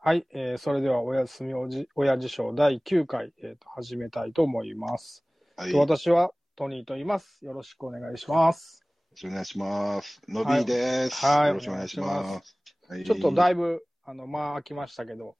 はい、えーそれではおやすみおじ親父ショー第9回、えーと始めたいと思います。はい。とよ私はトニーと言います。よろしくお願いします。ろしくお願いします。のびーです。はいよろしくお願いします。はいちょっとだいぶ、あの、まあ、空きましたけど、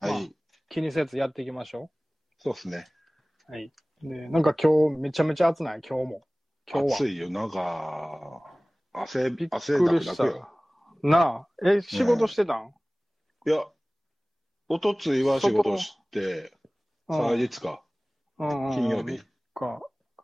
はい、まあ気にせずやっていきましょそうですね。う。はい。で、なんか今日めちゃめちゃ暑ない？今日も。今日は。暑いよ。なんか、汗びっ、汗くりしただくだくよ。。なあ、え、仕事してたん、いや、おとついは仕事して、うん再日か、金曜日。か。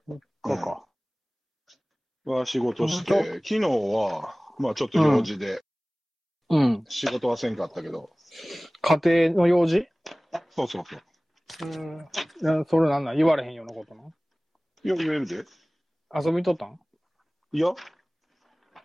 3日か。は仕事し本て、昨日は、まあちょっと用事で、うん。仕事はせんかったけど、家庭の用事？そうそうそう。うん。なそれなんなん？言われへんようなことないや、言えるで。遊びとったん？いや、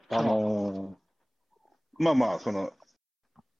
あのー。まあまあ、その、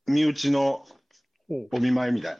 身内のお見舞いみたい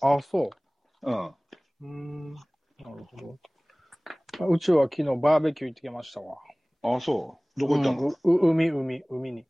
あ、そな。うん。う。ん。なるほど。あうちは昨日バーベキュー行ってきましたわ。あ、そう。どこ行ったの、うんう海、海、海に。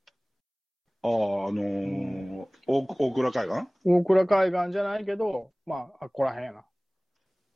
ああ、あのー大大倉海岸？大倉海岸じゃないけど、まあ、あっこらへんやな。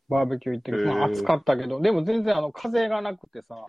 バーベキュー行ってきて、まあ、暑かったけど、でも全然あの風がなくてさ、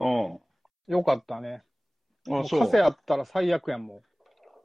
うん。よかったね。もあ、うそう。風あったら最悪やん、もう。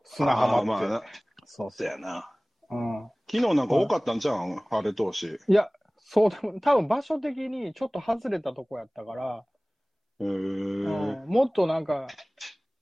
砂あ浜って。ーまあな、そうそうやな。うん。昨日なんか多かったんじゃん、晴れ通し。いや、そうでも、多分場所的にちょっと外れたとこやったから、へえうんもっとなんか、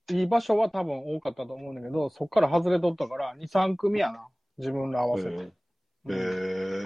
いい場所は多分多かったと思うんだけど、そっから外れとったから、2、3組やな。自分ら合わせて。へうん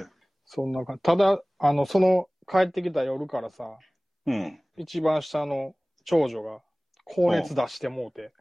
え。そんな感じ。ただ、あの、その、帰ってきた夜からさ、うん。一番下の長女が高熱出してもうて、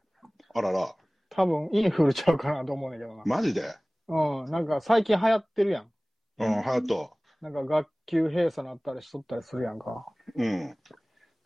あらら。多分インフルちゃうかなと思うんだけどな。マジで？うん、なんか最近流行ってるやん。うん、はやと。なんか学級閉鎖なったりしとったりするやんか。うん。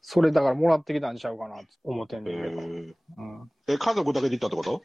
それだからもらってきたんちゃうかなって思ってんへねんけど。え。うん、え、家族だけで行ったってこと？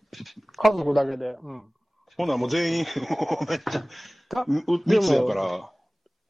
家族だけで。うん。ほな、もう全員、めっちゃ、密やから。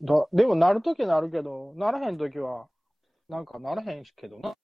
だでもなるときなるけど、ならへんときは、なんかならへんけどな。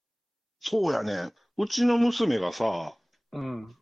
そうやね。うちの娘がさ、うん。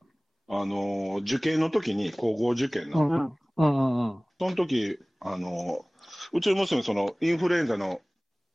あのー受験の時に、高校受験の、うんうん。うん。その時、あのーうちの娘、その、インフルエンザの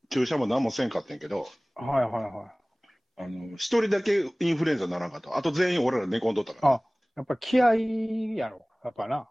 注射も何もせんかったんやけど、はいはいはい。あの、一人だけインフルエンザにならんかった。あと全員俺ら寝込んどったから。あやっぱ気合いやろ。やっぱな。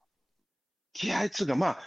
気合いつうか、まあ、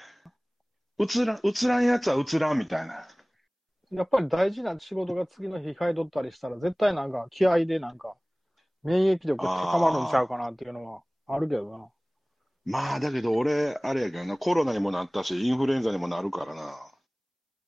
うつらん、うつらんやつはうつらんみたいな。やっぱり大事な仕事が次の日控えとったりしたら、絶対なんか気合でなんか、免疫力高まるんちゃうかなっていうのはあるけどな。まあ、だけど俺、あれやけどな、コロナにもなったし、インフルエンザにもなるからな。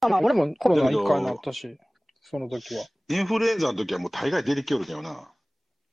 まあ、俺もコロナだけど1回になったし、その時は。インフルエンザの時はもう大概出てきよるけどな。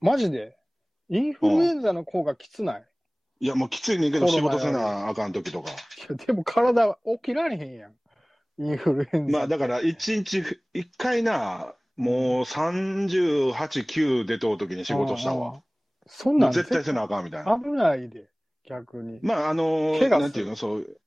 マジで？インフルエンザの方がきつない、いや、もうきついねんけど、仕事せなあかん時とか。いや、でも体起きられへんやん。インフルエンザ。まあ、だから、一日、一回な、もう38、9出とう時に仕事したわ。そんなん絶対せなあかんみたいな。危ないで、逆に。まあ、あのなんていうの、そう、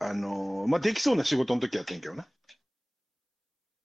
あのまあ、できそうな仕事の時やってんけどな。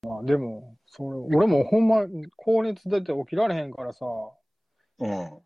まあ、でも、それ、俺もほんま、高熱出て起きられへんからさ、うん。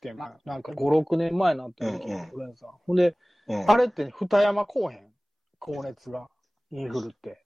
でまあ、なんか5、6年前になった時、うんうん。ほんで、うん、あれって二山こうへん？高熱が、インフルって。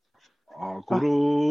あ来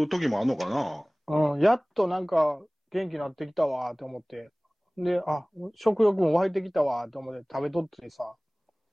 る時もあんのかな？うん、やっとなんか元気になってきたわーって思って。で、あ、食欲も湧いてきたわーって思って食べとってさ。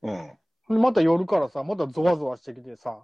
うん。でまた夜からさ、またゾワゾワしてきてさ。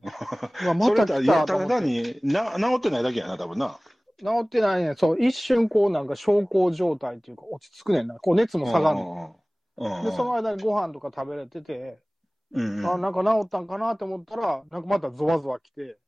まそれた来だいやたただ単にな治ってないだけやな、多分な。治ってないね。そう、一瞬こうなんか小康状態っていうか落ち着くねんな。こう熱も下がんねうん。で、その間にご飯とか食べれてて、うんうんあ、なんか治ったんかなって思ったら、なんかまたゾワゾワ来て、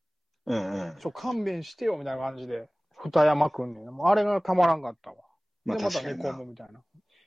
うんうんちょ、勘弁してよみたいな感じで、二山くんねん。もうあれがたまらんかったわ。まあで、また寝込むみたいな。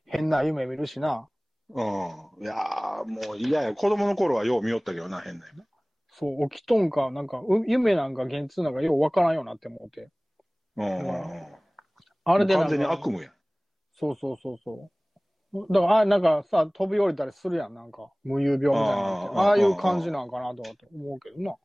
変な夢見るしな。うん。いやーもう嫌や。子供の頃はよう見よったけどな、変な夢。そう、起きとんか、なんか、う夢なんか現実なんかようわからんようになって思って。うんうんうん。あれで完全に悪夢や。そうそうそうそう。だから、あなんかさ、飛び降りたりするやん、なんか、無遊病みたいな。あーああいう感じなんかなと思うけどな。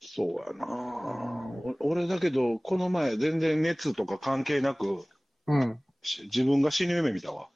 そうやな、お俺だけど、この前、全然熱とか関係なく、うん。し自分が死ぬ夢見たわ。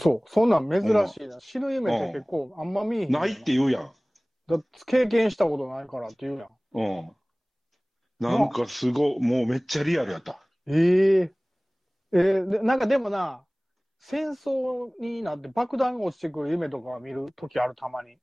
そう、そんなん珍しいな。死ぬ夢って結構あんま見えへん。ないって言うやん。だって経験したことないからって言うやん。うん。なんかすごい、もうめっちゃリアルやった。えええーでなんかでもな、戦争になって爆弾が落ちてくる夢とかは見るときある、たまに。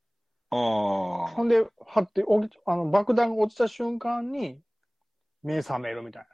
ああ。ほんで、はって、起きあの爆弾が落ちた瞬間に、目覚めるみたい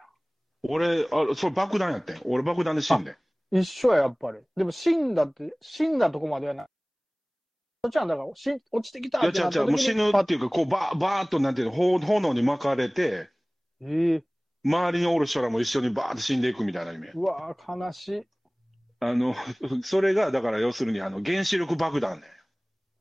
俺、あ、それ爆弾やってん。俺爆弾で死んで。一緒や、やっぱり。でも死んだって、死んだとこまではない。そっちはだからし、落ちてきたいや、ってなった違う違う、もう死ぬっていうか、こう、ばばーっと、なんていうの、ほ炎に巻かれて、ええ周りにおる人らも一緒にバーッと死んでいくみたいな夢。うわー悲しい。あの、それが、だから要するに、あの、原子力爆弾ね。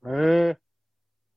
ええ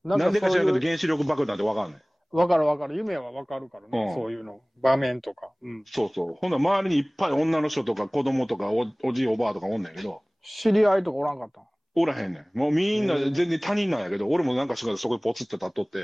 なんでか知らんけど、原子力爆弾ってわかんない。わかるわかる。夢はわかるからね、うんそういうの。場面とか。うん。そうそう。ほんなら周りにいっぱい女の人とか子供とかおおじいおばあとかおんねんけど、知り合いとかおらんかったんおらへんねん。もうみんな全然他人なんやけど、俺もなんかしかそこでポツって立っとって、へ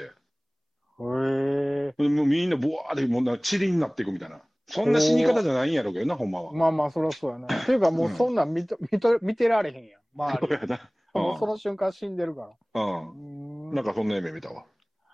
え。もうみんなブワーってもうなんか塵になっていくみたいな。そんな死に方じゃないんやろうけどな、ほんまは。まあまあ、そりゃそうやな。っていうか、もうそんなん見と見と見てられへんやん。周り。そうやな。もうその瞬間死んでるから。う。うんん。なんかそんな夢見たわ。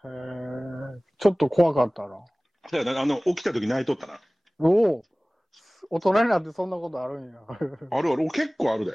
へえ。ちょっと怖かったな。そうやなあの、起きた時泣いとったな。おお。大人になってそんなことあるんや。あるある、結構あるで。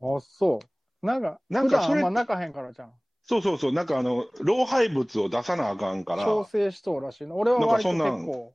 あ、そう。なんか、なんかそあんま泣かへんからじゃん。そうそうそう、なんかあの、老廃物を出さなあかんから、調整しとうらしいな。俺は割と結構、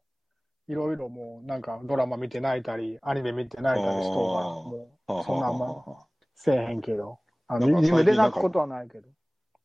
いろいろもう、なんかドラマ見て泣いたり、アニメ見て泣いたりしとうから、もはあう、そんなあんませえへんけど。あのなんか最近夢で泣くことはないけど。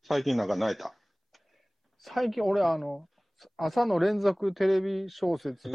最近なんか泣いた？最近俺、あの、朝の連続テレビ小説、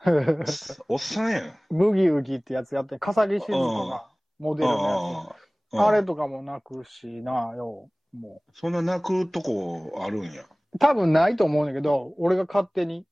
おっさんやん。ブギウギってやつやって、笠木静子がモデルのやつ。うんあれとかも泣くしな、よ。もそんな泣くとこあるんや？う。多分ないと思うんだけど、俺が勝手に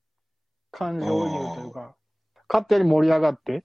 感情移入というか、勝手に盛り上がって、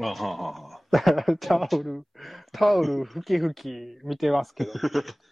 あははは タオル、タオルふきふき見てますけど。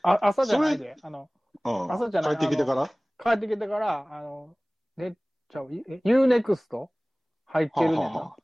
あ朝じゃないで。あの、うん。朝じゃない帰ってきてから？帰ってきてから、あの、ね、ちゃう、え UNEXT 入ってるねんな。は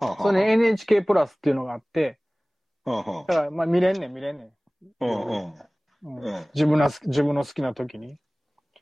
あはあ。それね NHK プラスっていうのがあって、はあはだから、まあ見れんねん、見れんねん。あうん。うん。自分の好き自分の好きな時に。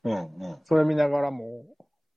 うんうん。それ見ながらも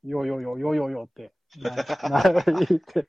う、よよよよよよって、言っ て、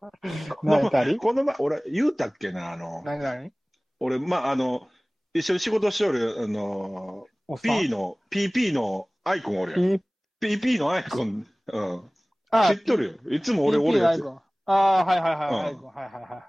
泣いたり？この前、俺、言うたっけな、あの、何何？俺、まあ、あの、一緒に仕事しておる、あの、おっさん？P の、PP のアイコンおるやん。PP のアイコン、うん。あ知っとるよ。いつも俺おる PP のやつ。アイコンああ、はいはいはい、うんアイコンはいはいはいはい。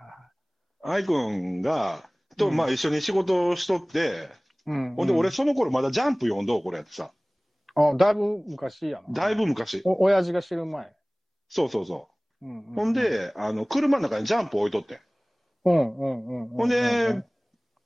アイコンが、と、うんまあ一緒に仕事をしとって、うん、ほんで俺うんその頃まだジャンプ読んどうこれやってさ。あだいぶ昔やな。だいぶ昔。お親父が知る前。そうそうそうんうんう。ほん、で、あの、車の中にジャンプ置いとってん。うんうんうんうん。ほんで、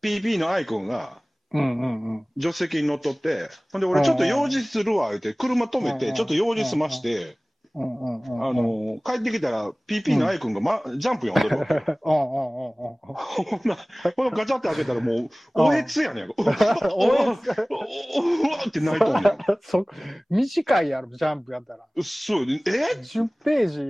PP のアイコンがうんうんうん。助手席に乗っとって、ほんで俺ちょっと用事するわ、言って、車止めて、ちょっと用事済まして、うんうんうんうん。あの、帰ってきたら PP のアイコンが、ま、ジャンプ読んでるわけ。ほんな、ほんなガチャって開けたらもう、おえつやねん。お おえつおおわって泣いとんねん。そ短いやろ、ジャンプやったら。そう、え？10ページ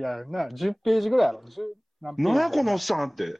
やな、10ページぐらいやろ。10何やこのおっさんって。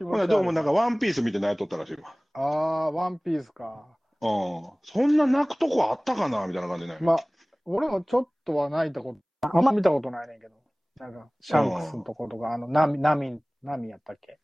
ほなどうもなんかワンピース見て泣いとったらしいわ。ああ、ワンピースか。うん。そんな泣くとこあったかな？みたいな感じでね。まあ、俺もちょっとは泣いたこと、あんま見たことないねんけど。なんか、シャンクスのとことか、あの、ナミ、ナミ、ナミやったっけ？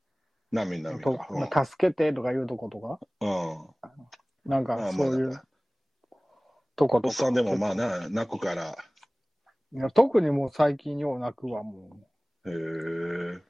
なみなみとか。助けてとかいうとことか、うん。なんまあかそういうまあとことか。おっさんでもまあな、泣くから。いや特にもう最近よう泣くわ、もう。へえ。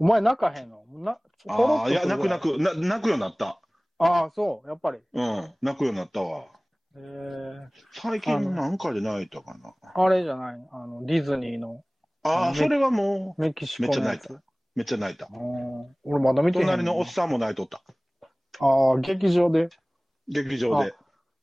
お前泣かへんの？なああ、いや、泣く泣く。く。な泣くようになった。ああ、そう、やっぱり。うん。泣くようになったわ。えー、最近なんかで泣いたかな？あれじゃない？あの、ディズニーのああ、めそれはもメキシう、コ。めっちゃ泣いた。めっちゃ泣いた。うん俺まだ見てへん隣のおっさんも泣いとった。ああ、劇場で。劇場で。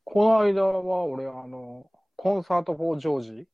この間は俺、あの、コンサート・フォー・ジョージ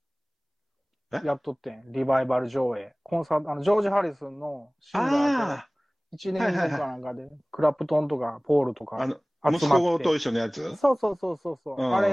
え？やっとってん。リバイバル上映。コンサート、あの、ジョージ・ハリスンのシンガーあと、1年後かなんかで、クラプトンとか、ポールとあ、あかの、息。子と一緒のやつ？そうそうそうそうそう。うんあれ、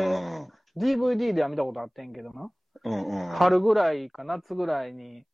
DVD では見たことあってんけどな。うんうん。春ぐらいか夏ぐらいに、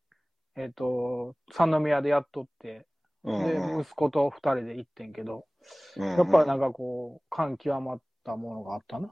えっ、と、三宮でやっとって、うんで、うん息子と二人で行ってんけど、うんやっぱりなんかこう、感極まったものがあったな。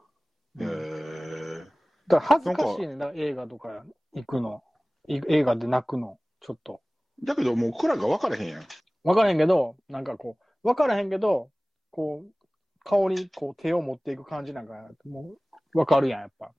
へえ。だから恥ずかしいねんだ、映画とか行くの。い映画で泣くの、ちょっと。だけどもうクラが分からへんやん。分からへんけど、なんかこう、分からへんけど、こう、顔にこう手を持っていく感じなんか、もう、分かるやん、やっぱ。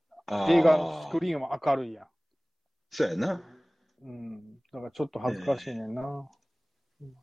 映画のスクリーンは明るいやん。そうやな。うん。だからちょっと恥ずかしいねんな。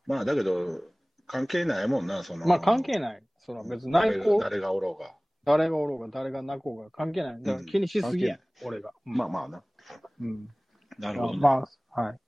まあだけど、関係ないもんな、その。まあ関係ない。その別に泣誰が誰がおろうが。誰がおろうが、誰が泣こうが関係ない。だから気にしすぎやん、俺が。うんまあまあな。うん。なるほどね。まあ、はい。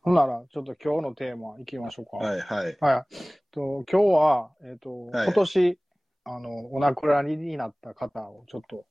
ほんなら、ちょっと今日のテーマいきましょうか。はいはい。はい。と今日は、えっ、と、はい今年、あの、お亡くなりになった方をちょっと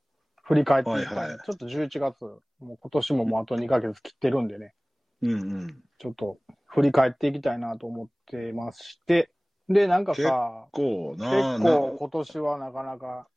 振り返っていきたい。はいはいちょっと11月、もう今年ももうあと2ヶ月切ってるんでね、うんうん。ちょっと振り返っていきたいなと思ってまして、で、なんかさ、こうな結構今年はなかなか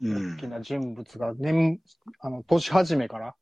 うん大き。な人物が年、あの、年始めから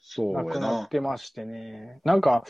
そうや亡くなっな。てましてね、なんか、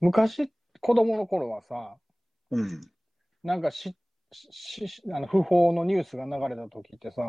昔、子供の頃はさ、うん。なんかし、し、しあの不法のニュースが流れた時ってさ、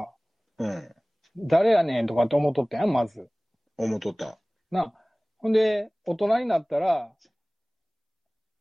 うん。誰やねんとかって思っとったやん、まず。思っとった。な。ほんで、大人になったら、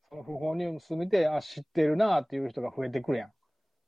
その不法ニュース見て、あ、知ってるなっていう人が増えてくるやん。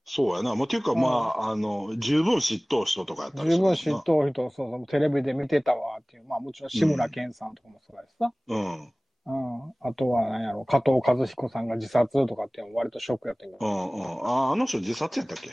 そうやな。もうっていうか、うんまあ、あの、十分知っとう人とかやったり十分知っとる人、そうそう、テレビで見てたわっていう。まあもちろん志村けんさんとかもそうやしさ。うん。うん。あとは何やろ、加藤和彦さんが自殺とかって割とショックやったけど。うんうん。あ、あの人自殺やったっけ？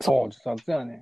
そう、自殺やね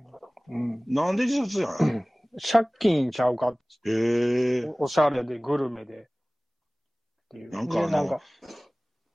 ん。うん。なんで自殺やん？借金ちゃうかへえ。おおしゃれでグルメで。っていう。なんかなんか、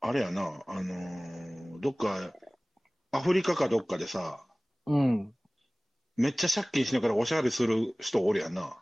あれやな、あのーどっか、アフリカかどっかでさ、うん。めっちゃ借金しながらおしゃれする人おるやんな。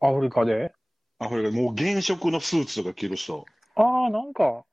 アフリカで？アフリカでもう原色のスーツとか着る人。ああ、なんか、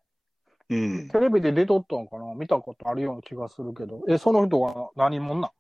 うん。テレビで出とったのかな？見たことあるような気がするけど。え、その人は何者なん？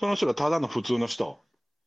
その人がただの普通の人。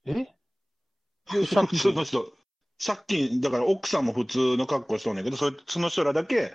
え？で普通の人。借金、だから奥さんも普通の格好しとんねんけど、それその人らだけ、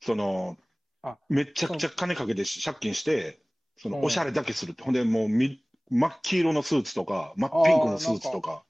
そのあ、めちゃくちゃ金かけて借金して、そうんのおしゃれだけするって。ほんで、もうみ真っ黄色のスーツとか、真っピンクのスーツとか、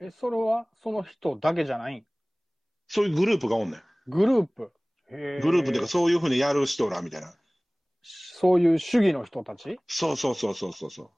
え、それはその人だけじゃない？んそういうグループがおんねん。グループ。へーグループっていうか、そういうふうにやる人らみたいな。そういう主義の人たち？へそうそうそうそうそうそ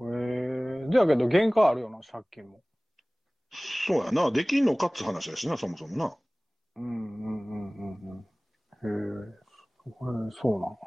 う。え。だけど原価あるよな、借金も。そうやな。できんのかっつう話やしな、そもそもな。うんうんうんうんうん。へえ。これそうなの。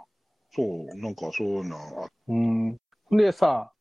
そう、なんかそうな、あうん。でさ、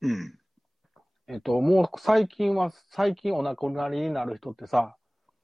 うん。えっと、もう最近は、最近お亡くなりになる人ってさ、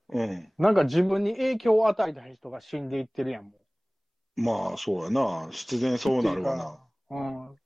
うん。なんか自分に影響を与えた人が死んでいってるやん、もまあ、そうやな。必然そうなるわな。う。うん。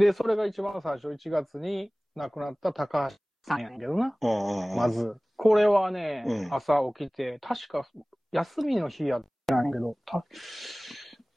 で、それが一番最初、1月に亡くなった高橋さんやねんけどな、うんうんうん。まず。これはね、うん朝起きて、確か休みの日やったんやけど、た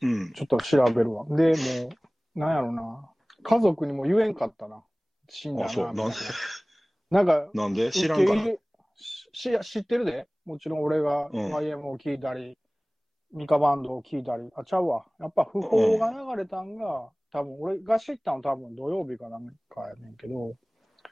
うん。ちょっと調べるわ。で、もう、なんやろな。家族にも言えんかったな。死んだな。あ、そう。なんななんか、なんで？知らんから。し知ってるで。もちろん俺がうん YM を聞いたり、ミカバンドを聞いたり、あ、ちゃうわ。やっぱ不法が流れたんが、多分俺が知ったの多分土曜日かなんかやねんけど、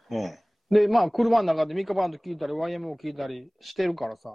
うん。で、まあ車の中でミカバンド聞いたり、YM を聞いたりしてるからさ、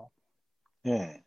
うん。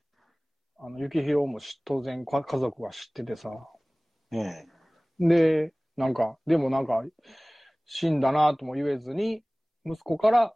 あの、雪広もし当然か家族は知っててさ、うん。で、なんか、でもなんか、死んだなとも言えずに、息子から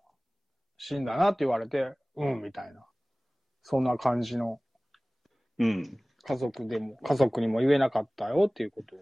死んだなって言われて、うん、みたいな。そんな感じのうん。家族でも、家族にも言えなかったよっていうこと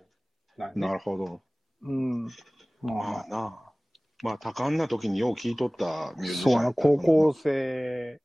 なんやね。なるほど。うん。ままあな。まあ、多感な時によう聞いとったミューあ、ジシャンそうやな、やった高校生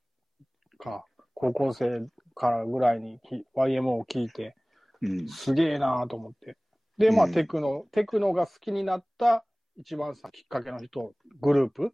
か、高校生からぐらいにき YMO を聞いて、うん。すげえなと思って。で、まあ、うんテクノ、テクノが好きになった一番さきっかけの人、グループ。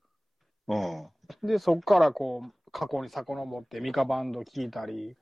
うん。で、そこからこう、過去に遡ってミカバンド聞いたり、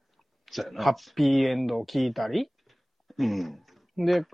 そうやな。ハッピーエンドを聞いたり、うん。で、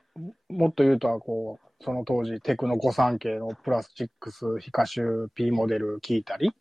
もっと言うとはこう、その当時テクノ御三系のプラスチックス、ヒカシュ P モデル聞いたり、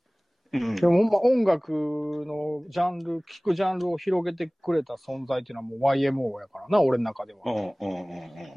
うんでもま音楽のジャンル、聴くジャンルを広げてくれた存在っていうのはもう YMO やからな、俺の中では。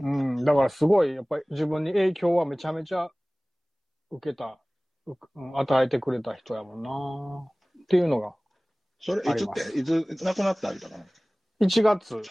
うんだからすごい、やっぱり自分に影響はめちゃめちゃ受けた、ううん与えてくれた人やもんな。っていうのが、それ、いつって、いつ亡くなったあれだな？1月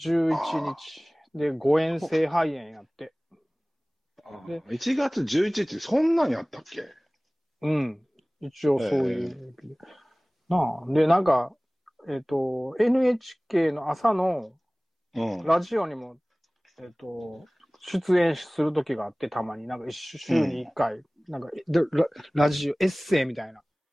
11日で誤嚥性肺炎やって。で1月11日、そんなんやったっけ？うん。一応そういう。なあ。で、なんか、えっ、と、NHK の朝のうん。ラジオにも、えっ、と、出演する時があって、たまに、なんか一週週に1回、なんかでラ、ラジオ、エッセイみたいな。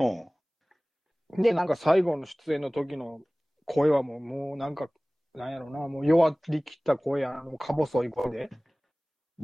うん。で、なんか最後の出演の時の声はもう、もうなんか、なんやろな、もう弱りきった声や、もうか細い声で、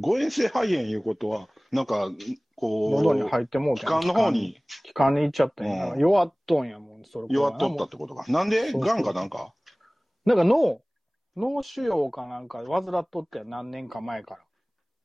誤嚥性肺炎いうことは、なんか、こ喉にう、入ってもうて気管の方に気管に行っちゃったんや、うん弱っとんやもん、それ。弱っとったってことか。なんでがんかなんか？なんか脳、脳腫瘍かなんか患っとって何年か前か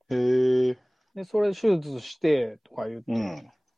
ら。へえ。で、それ手術してとか言って、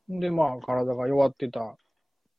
うん。で、まあ、体が弱ってた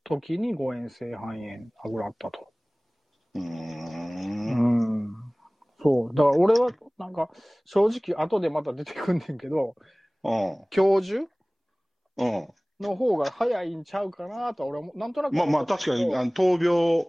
時に誤嚥性肺炎あぐらったと。うん。そう。だから俺は、なんか、正直、後でまた出てくんねんけど、うん。教授？うん。の方が早いんちゃうかなとは俺も、なんとなくまあまあ、思ったけど確かに、あの闘病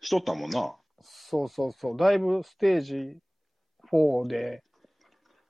しとったもんな。そうそうそう。だいぶステージ4で、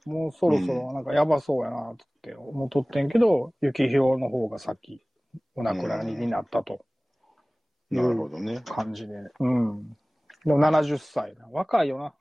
もうそろそろなんかやばそうやなって思っとってんけど、幸宏の方が先、お亡くなりになったといなるほうどね。感じで。うん。でも70歳な。若いよな。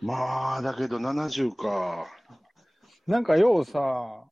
まあ、だけど70か。なんかようさ、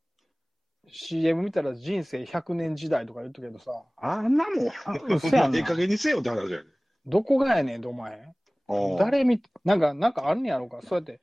CM 見たら人生100年時代とか言ったけどさ、あんなもん。ええ加減にせよって話やで。どこがやねんとお前。うん誰見て、なんか、なんかあんねやろうか。そうやって、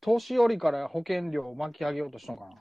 年寄りから保険料を巻き上げようとしたのかな。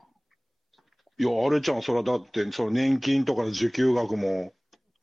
いや、あれちゃん、それはだって、その年金とかの受給額も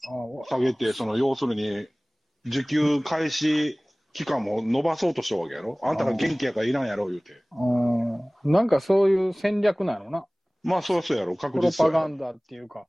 あ下げて、その要するに、受給開始期間も伸ばそうとしたわけやろ？あんたが元気やからいらんやろ、言うて。うん。なんかそういう戦略なのな。まあ、そりゃそうやろ、確プロ実やろパガンダっていうか。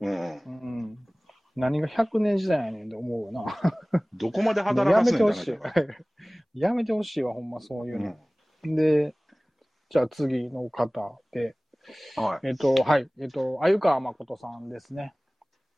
うん。うん。何が100年時代やねんと思うよな。どこまで働やかすねんってめてほしい話。やめてほしいわ、ほんまそういううの。ん。で、じゃあ次の方で、はい。えっと、はい、えっと、鮎川誠さんですね。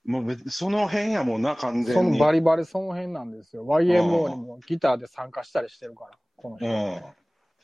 もう別その辺やもんな、完全に。そのバリバリその辺なんですよ。YMO にもギターで参加したりしてるから、この人。うん。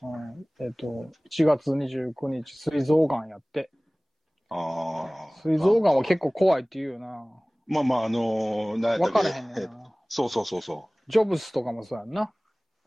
うんえっと、1月29日、膵臓がんやって。ああ。膵臓がんは結構怖いって言うよな。まあまあ、あのー、何やった分っけ？からへんねんな。そうそうそうそジョブスとかもそうやんな。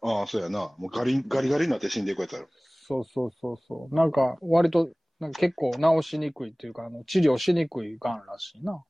う。ああ、そうやな。もうガリガリガリになって死んでいくやつやろ。そうそうそうそう。なんか、割と、なんか結構治しにくいっていうか、あの治療しにくいがんらしいな。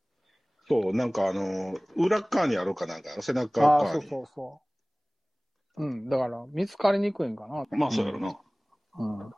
そう、なんかあのー、裏っ側にあるかなんか、背中ああー、そう側に。そうそう。うん、だから見つかりにくいんかな。まあそうやろな。うん。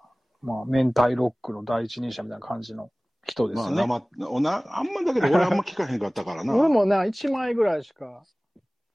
まあ、明太ロックの第一人者みたいな感じの人ですまあ、ね。生おなあんまだけど俺あんま聞かへんかったからな。俺もな、1枚ぐらいしか、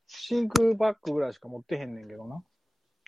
真空バッグぐらいしか持ってへんねんけどな。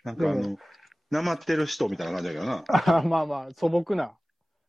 なんかあの、なまってる人みたいな感じだけどな。あ まあまあ、素朴な、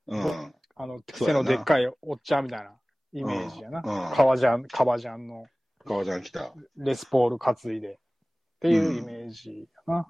うん。あの、背のでっかいおっちゃんみたいなイメージやな。革ジャン、革ジャンの革ジャン来た。レスポール担いで。っていうイメージやな。うん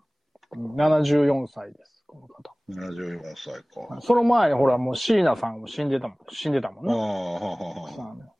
74歳です、この方。74歳か。その前にほら、もう椎名さんも死んでたもん、死んでたもんああ、ね。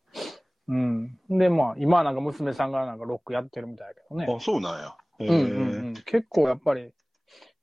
うん。で、まあ、今はなんか娘さんがなんかロックやってるみたいだけどね。は。あ、そうなんや。へえうんうんうん、結構やっぱり、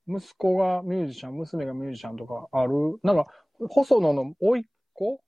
息子がミュージシャン、娘がミュージシャンとかある、なんか、細野の甥っ子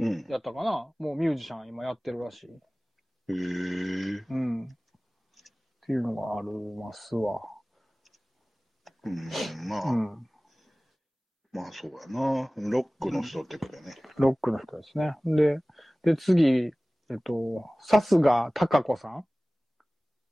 うん。やったかな？もうミュージシャン今やってるらしい。へえ。うん。っていうのがありますわ。うん。まあ、うん。まあそうやな。ロックの人ってことやね。ロックの人ですね。で、で、次、えっと、さすがたかこさん。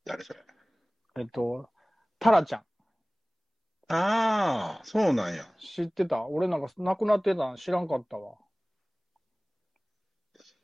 誰それ？えっと、タラちゃん。ああ、そうなんや。知ってた？俺なんか亡くなってたの知らんかったわ。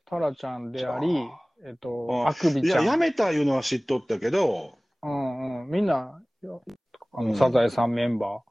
タラちゃんであり、えっと、ああくびちゃん。やめたいうのは知っとったけど、うんうん。みんな、あの、うんサザエさんメンバー。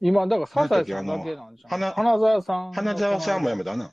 今、だからサザエさんだけなんじゃん。花花沢さん。花澤さんもやめたな。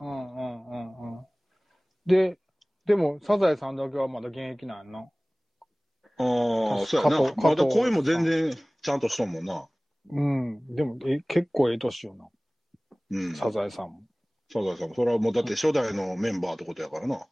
うんうんうんうん。で、でも、サザエさんだけはまだ現役なんやんな。ああ、そうやな。まだ加藤声も全然ちゃんとしとんもんな。うん。でも、え結構ええ年よな。うん。サザエさんも。サザエさんも。それはもうだって初代のメンバーってことやからな。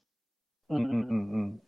うんうんうんうん。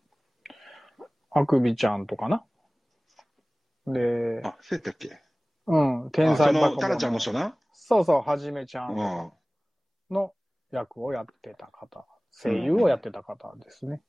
あくびちゃんとかな。で、あ、そうやったっけ？うん、天才バカボンのタラちゃんの人な？そうそう、はじめちゃうんん。の役をやってた方、声優をやってた方ですね。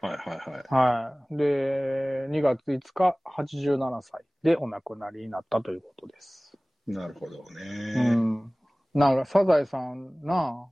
はいはいはい。はい。で、2月5日、87歳でお亡くなりになったということです。なるほどうね。ん。なんか、サザエさんな、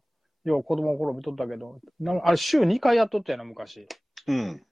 よう子供の頃見とったけど、なあれ週2回やっとったよな、昔。うん。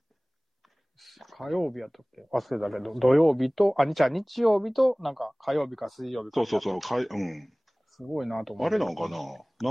火曜日やったっけ？忘れたけど、土曜日と、あ、日曜日と、なんか火曜日か水曜日か。そうそうそう。かいうん。すごいなと思って。あれなんかな？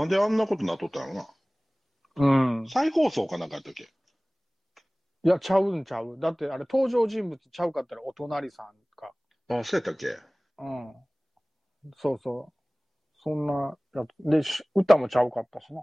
なんであんなことなっとったんやろな？うん。再放送かなんかやったっけ？いや、ちゃうんちゃう。だって、あれ、登場人物ちゃうかったら、お隣さんか。あ、そうやったっけ？うん。そうそう。そんなやつ。で、し歌もちゃうかったしな。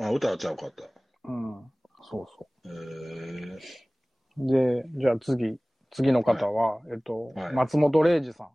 あ、歌はちゃうかった。うん。そうそへえう。で、じゃあ次、次の方は、えっと、はい松本零士さん。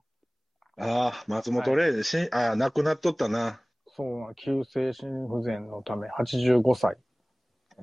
ああ、松本零士、しああ、亡くなっとったな。そうな、急性心不全のため、85歳。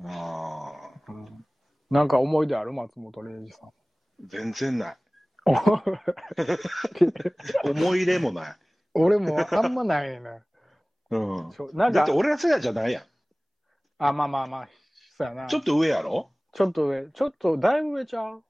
ああ、うん。なんか思い出ある？松本零士さん。全然ない。お 思い入れもない。俺もあんまないね。うん。そうなんかだって、俺ら世代じゃないやん。あ、まあまあまあ、そうやな。ちょっと上やろ？ちょっと上、ちょっとだいぶ上ちゃう？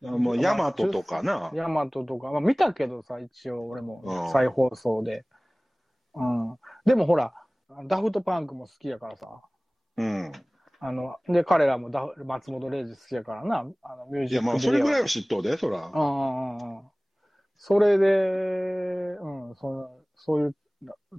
もう、ヤマトとかな。ヤマトとか、まあ見たけどさ、一応俺うもん再放送で。うん。でもほら、ダフトパンクも好きやからさ。うん。あの、で、彼らもダフ松本零士好きやからな、あの、ミューいや、まあ、ジックビデオ。それぐらいは知っとうで、そら。うんうんうんうん。それで、うん、そのそういう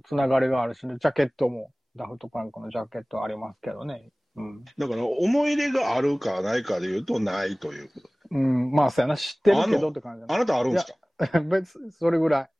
つながりがあるし、ね、ジャケットも、ダフトパンクのジャケットありますけどね。うん。だから、思い入れがあるかないかで言うと、ないということ。うん、まあ、そうやな、知ってるけどって感じだあなたあるんですか？な。別、それぐらい。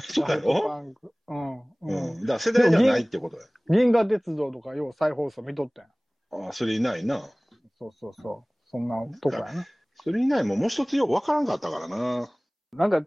そうだダフトよ。パンク。うん。ううんん。だから、世代じゃないってことや。銀河鉄道とかよう再放送見とったやん。ああ、それいないな。そうそうそう。そんなとこやな。それいないもん、もう一つようわからんかったからな。なんか、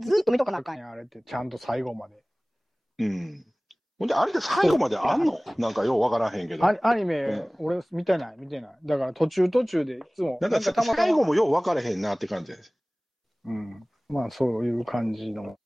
ずっと見とかなあかんやん、あれって。ちゃんと最後まで。うん。ほんで、あれで最後まであんの？なんかようわからへんけど。アニアニメ、うん俺見てない、見てない。だから途中途中でいつも、なんかまたま最後もようわからへんなって感じです。うん。まあそういう感じの。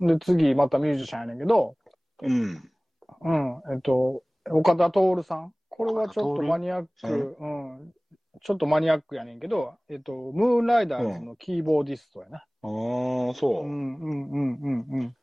うんで、次、またミュージシャンやねんけど、うん。うん、えっと、岡田徹さん。これはちょっとマニアッさク、うん、ちょっとマニアックやねんけど、えっと、ムーンライダーズのキーボーディストやな。ああ、そうう。ん、うん、うん、うん、うん。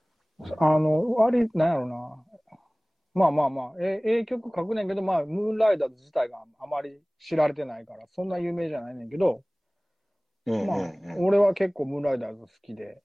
あの、割、なんやろな。まあまあまあ、えええ曲書くねんけど、まあ、ムーンライダーズ自体があまり知られてないから、そんな有名じゃないねんけど、うんうんまあ、うん。俺は結構ムーンライダーズ好きで、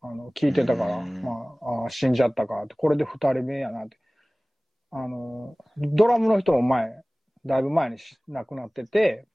あの、聞いてたから、うんまあ、あー死んじゃったかって、これで二人目やなって。あの、ドラムの人も前、だいぶ前にし亡くなってて、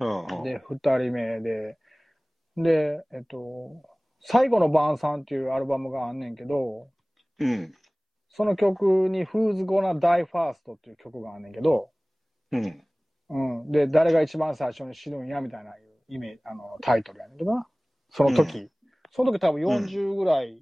うんうんで、二人目で、で、えっと、最後の晩餐っていうアルバムがあんねんけど、うん。その曲に Who's Gonna Die First っていう曲があんねんけど、うん。うん。で、誰が一番最初に死ぬんやみたいなイメージ、あの、タイトルやねんけどな。その時。その時多分40ぐらい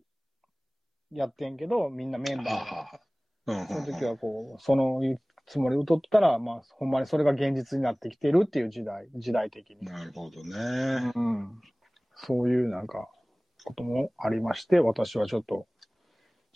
やってんけど、みんなメンバーが。はあはあ。その時はこう、そのつもりで歌ったら、まあ、ほんまにそれが現実になってきてるっていう時代、時代的に。なるほどね。うん。そういうなんか、こともありまして、私はちょっと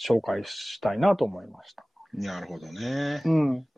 紹介したいなと思いました。なるほどねう。ん。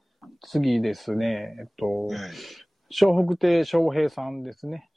次ですね、えっと、はい。笑福亭笑瓶さんですね。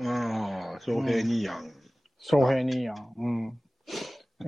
ああ、翔平にやん。笑瓶にやん。うん。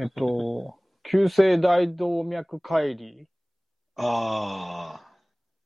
えっと、急性大動脈解離。あ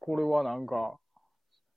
これはなんか、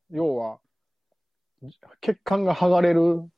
要は、血管が剥がれる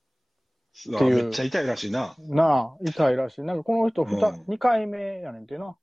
あ。ていうめっちゃ痛いらしいな。なあ、痛いらしい。なんかこの人二、うん二回目やねんてな。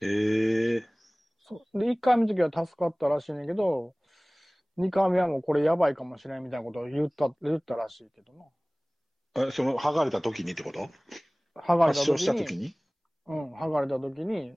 ええそうで、1回目の時は助かったらしいねんけど、2回目はもうこれやばいかもしれんみたいなことを言った、言ったらしいけどな。えその、剥がれた時にってこと？剥がれた時に、した時に？うん、剥がれた時に、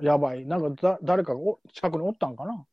やばい。なんかだ誰かがお近くにおったんかな？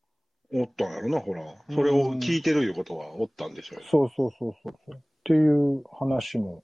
おったんやろな、ほら。それを聞いてるいうことはおったんでしょうよ。そうそうそうそうそう。っていう話も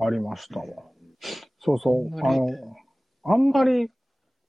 ありましたわ。そうそう。ああんまりの、あんまり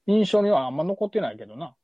印象にはあんま残ってないけどな。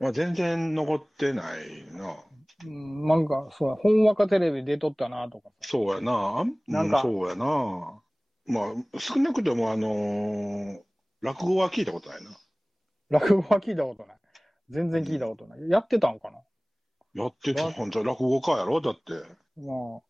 まあ、全然残ってないな。うん、なんか、そうや、本若テレビ出とったなとか。そうやな。あんなんかうんそうやな。まあ、少なくとも、あのー落語は聞いたことないな。落語は聞いたことない。全然聞いたことない。やってたんかな？やってた、わ本当落語家やろ？だって。まあ、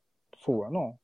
そうやな。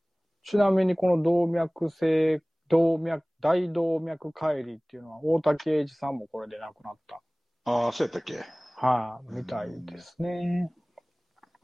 ちなみにこの動脈性、動脈、大動脈解離っていうのは、大竹栄一さんもこれで亡くなった。ああ、そうやったっけ？はい、みたいですね。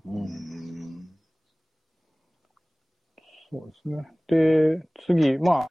う。うんん。そうですね。で、次、ま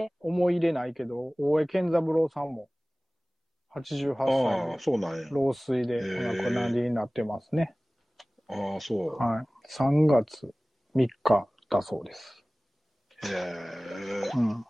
あ、思い入れないけど、大江健三郎さんも88歳ああ、でそうなんや。老衰でお亡くなりになってますね。ああ、そう。はい。3月3日だそうです。へえ。うん。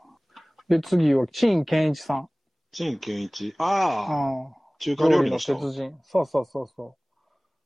で、次は、陳健一さん。陳健一。ああ。中華料料理の人。鉄人。そうそうそうそう。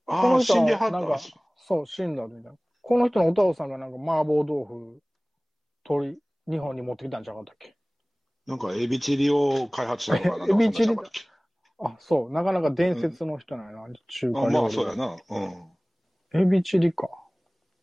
こああ、の人死んではったなんか。そう、死んだみたいな。この人のお父さんがなんか麻婆豆腐、鳥、日本に持ってきたんちゃうかったっけ？なんかエビチリを開発したのかな？エビチリ？あ、そう。なかなか伝説の人なんやな、中華料理。あまあ、そうやな。うん。エビチリか。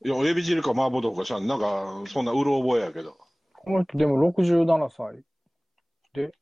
いや、エビチリか麻婆豆腐かしらん。なんか、そんなうろ覚えやけど。この人でも67歳で、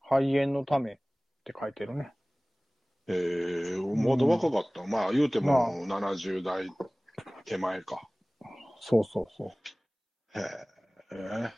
肺炎のためって書いてるね。ええまだ若かった？まあ、言うてまも70代手前か。そうそうそへえ。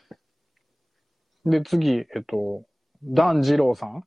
う。で、次、えっと、ダン二郎さん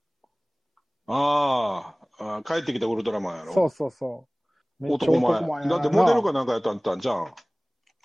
あーあ、帰ってきたウルトラマンやろ？そうそうそう。男前。だってモデルかなんかやったんたんじゃん。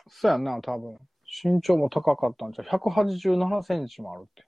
そうやんな、多分。身長も高かったんじゃ、187センチもあるって。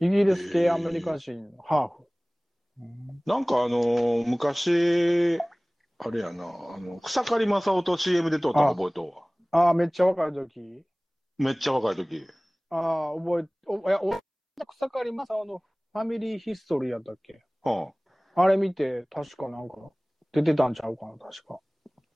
イギリス系アメリカ人のハーフ。うんなんかあのー昔、あれやな、あの、草刈正雄と CM で撮ったの覚えと。ああ、めっちゃ若い時めっちゃ若い時。ああ、覚え、おいや、お草刈正雄のファミリーヒストリーやったっけ？はあれ見て、確かなんか、出てたんちゃうかな、確か。あ、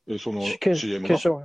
え、そのけ CM が？化粧、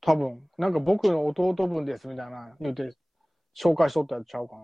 多分、なんか僕の弟分ですみたいな言うて、紹介しとったやつちゃうかな。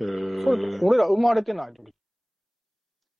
へそれえ。俺ら生まれてない時。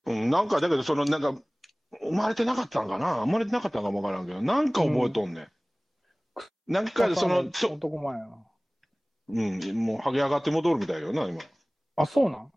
うん、なんかだけど、そのなんか、生まれてなかったんかな？生まれてなかったんかもわからんけど、なんか覚えとんねん。なんか、その、そ男前やな。うん、もう、剥げ上がって戻るみたいよな、今。あ、そうなん？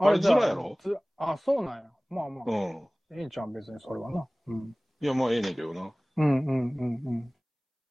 あれじゃズラやろ？ずあ、そうなんや。まあまあ、うん。ええんちゃん、別にそれはな。うん。いや、まあ、ええねんけどな。うんうんうん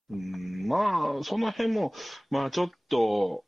うん、まあ、その辺も、まあ、ちょっと、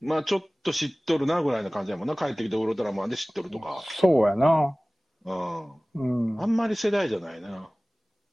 まあ、ちょっと知っとるな、ぐらいな感じやもんな。帰ってきてウルトラマンで知っとるとか。そうやな。うん。うんあ。んまり世代じゃないな。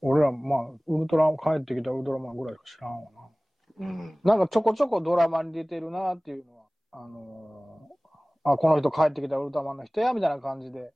俺ら、まあ、ウルトラ、帰ってきたウルトラマンぐらいしか知らんわうん。な。なんかちょこちょこドラマに出てるなっていうのは、あのーあ、この人帰ってきたウルトラマンの人や、みたいな感じで、う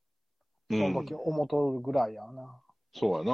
そのん時。思っとるぐらいやな。そうやな。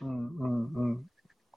うんうんうん。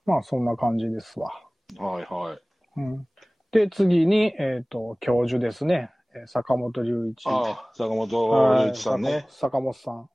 まあ、そんな感じですわ。はいはい。うん。で、次に、えっ、と、教授ですね。えー坂本龍一。ああ、坂本はい龍一さんね。坂坂本さん。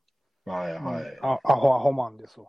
はいはい。うんあアホアホマンですわ。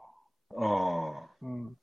あうん。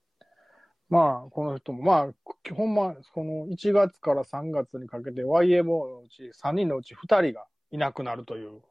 まあ、この人も、まあ、ほんま、この1月から3月にかけて YMO のうち3人のうち2人がいなくなるという。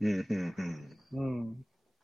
うんうんうん。うん。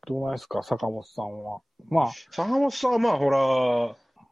どうないですか、坂本さんは。まあ、坂本さんはまあ、ほら、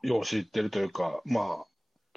よう知ってるというか、まあ、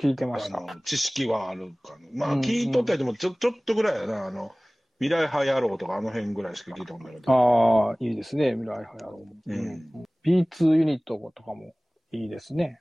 聞いてました。知識はあるかな。まあ、うん聞いとったりでも、ちょ、ちょっとぐらいやな。あの、未来派野郎とか、あの辺ぐらいしか聞いたことないけど。ああ、いいですね、未来派やろう。うん B2 ユニットとかもいいですね。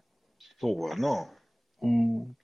そうやな。うん。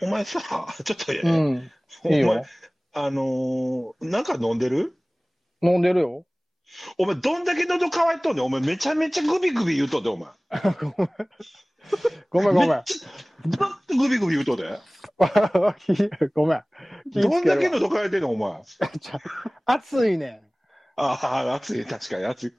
お、お前さ、ちょっとや、うん。おいいよ前、。あのーなんか飲んでる？飲んでるよ。お前、どんだけ喉乾いとんねん。お前、めちゃめちゃグビグビ言うとって、お前。ごめんごめん。めっちゃ、ずっとグビグビ言うとで。ごめん。どんだけ喉乾いてんの、お前。暑いねああ、暑い、確かに暑い。ん。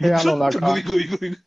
部屋の中。ずっとグビグビグビグビ。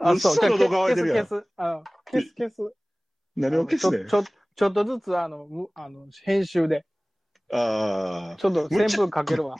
あ、そう、嘘の動画湧いてるやん消す、消す。何を消すねんちょ、ちょ、ちょっとずつ、あの、むあの、編集で。ああ。ちょっと旋風かけるわ。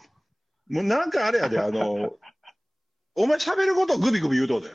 もうなんかあれやで、あの、お前喋ることをグビグビ言うとうで。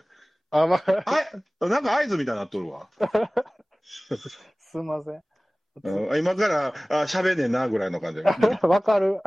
あ、まあ、あなんか合図みたいになっとるわ。すいません。うん今から、あ喋んねんな、ぐらいの感じで。わかる。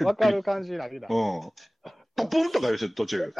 わかる感じになるだ。うん。ポポンとか言うし、途中。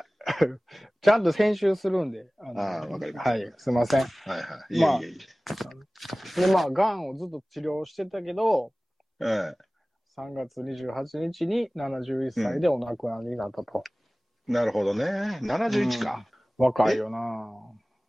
ちゃんと編集するんで。あのあーわかりましたはい、すいません。はいはい。いまあえいえいで、まあ、がんをずっと治療してたけど、え。え3月28日に71歳でお亡くなりになったと。え。なるほどね。71か。若いよな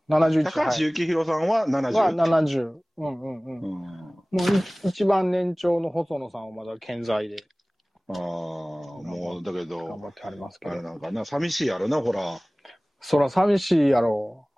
71高橋はい幸宏さんはは70。70。うんうんうん。うん。もうい一番年長の細野さんはまだ健在でああ、もう、だけ頑張どっ、てありますけあれど。なんかな、寂しいやろな、ほら。そら寂しいやろ。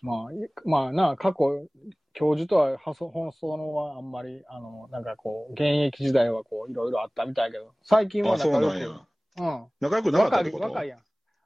まあ、いまあな、過去、教授とははそ本当のはあんまり、あの、なんかこう、現役時代はこう、いろいろあったみたいやけど、最近はあ、そう仲良く、なんや。うん。仲良くなかったってこと？若いやん。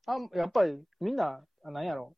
あやっぱりみんな、あなんやろ、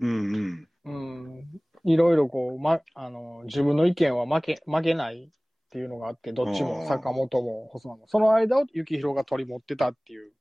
うんうん。うん、いろいろこう、ま、あの、自分の意見は負け、負けないっていうのがあって、どっちもうん坂本も細野も、その間を幸宏が取り持ってたっていう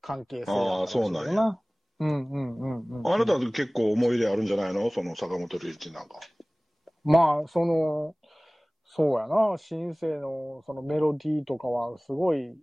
関係性あーそうなんやや。うんうんうんうん。あなたは結構思い入れあるんじゃないの？その坂本龍一なんか。まあ、その、そうやな、シンセのそのメロディーとかはすごい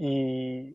いい、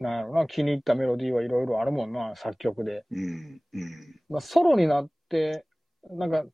なんやろな、気に入ったメロディーはいろいろあるもんな、作曲で。うん、うん。まあ、ソロになって、なんか、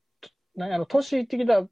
なんやろ、年いってきた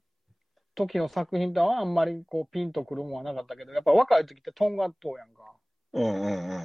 時の作品とはあんまりこうピンとくるもんはなかったけど、やっぱ若い時ってとんがっとうやんか。うんうんうん。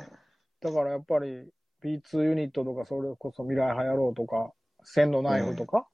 だからやっぱり B2 ユニットとか、それこそ未来派野郎とか、千のナイフとか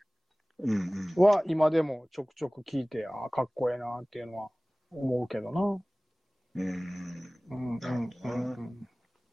うんは今でもちょくちょく聞いて、ああ、かっこええなっていうのは思うけどな。うん。うんうんうんうん。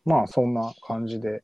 まあそんな感じで。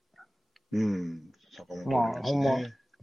うん。まあほんま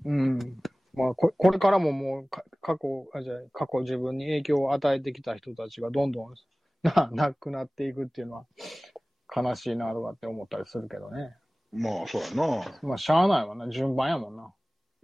うん。まあここれからももうか過去、あじゃあ過去自分に影響を与えてきた人たちがどんどん な亡くなっていくっていうのは悲しいなとかって思ったりするけどね。まあ、そうやな。まあしゃあないわな。順番やもんな。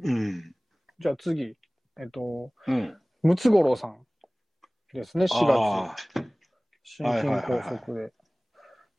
うん。じゃあ次、えっと、うん。ムツゴロウさんですね、4あ月。心筋梗塞で。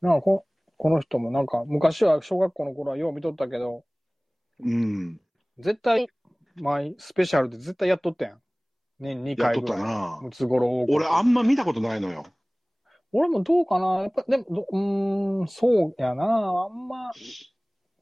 なんかここの人もなんか昔は小学校の頃はよう見とったけど、うん。絶対、毎スペシャルで絶対やっとったやん。年2やっとっ回ぐらい。たな。ムツゴロウ王国俺、あんま見たことないのよ。俺もどうかなやっぱ、でもど、うーん、そうやな。あんま、見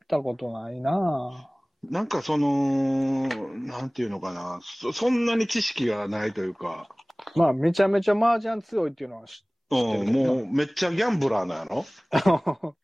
たことないな。なんかその、なんていうのかな。そそんなに知識がないというか、まあ、めちゃめちゃ麻雀強いっていうのは知うん、もうめっちゃギャンブラーなんやろ？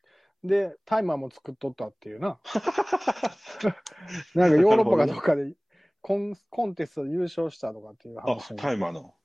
で、タイマーも作っとったっていうな。なんかヨーロッパかどっかでコンコンテストで優勝したとかっていうあ話、もタイマーの。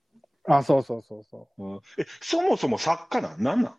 あ、そうそうそうそう。うんえ、そもそも作家なん？なんなん？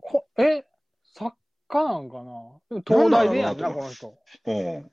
こえ、作家なんかなでも東大でやんな、この人。うん。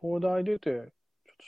東大出て、ちょっ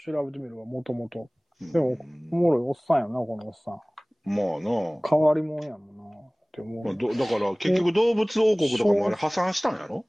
と調べてみるわ、もともと。うんでもおもろいおっさんやんな、このおっさん。まあな。変わりもんやもんな。って思う。まあどだから結局動物王国とかもあれ破産したんやろ？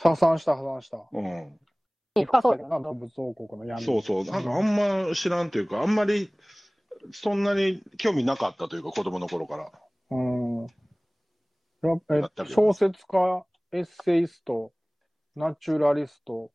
破産した、破産した。うん。深そうやな、動物王国の闇。そうそう。なんかあんま知らんというか、あんまりそんなに興味なかったというか、子供の頃から。うん。やっぱ小説家、エッセイスト、ナチュラリスト、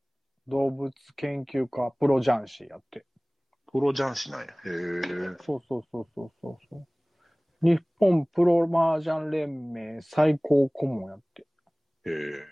動物研究家、プロ雀士やって。プロ雀士なんや。へえ。そうそうそうそうそうそう。日本プロ麻雀連盟最高顧問やって。へえ。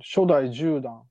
初代10段。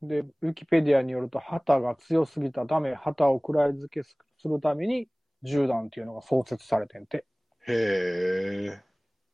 で、ウィキペディアによると、旗が強すぎたため、旗を位付けするために、10段っていうのが創設されてんて。へえ。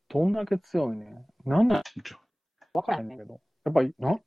どんだけ強いねん。なんなん？わからへんねんけど。やっぱり、な、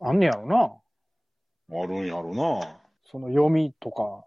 あんねやろな。あるんやろな。その読みとか、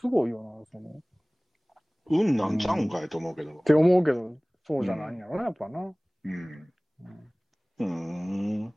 すごいよな、その。っ運なんちゃうんかいと思うけど。て思うけど、そうじゃないんやろな、やっぱな。うん。うんうーん。うん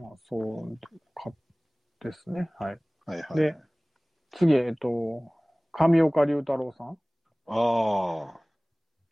まあ、そうかですね。はい。はいはい。で次、えっと、上岡龍太郎さん。ああ。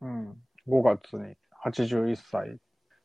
うん。5月に81歳。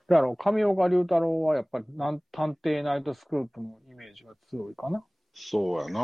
だから、上岡龍太郎はやっぱりなん探偵ナイトスクープのイメージが強いかな。そうやな、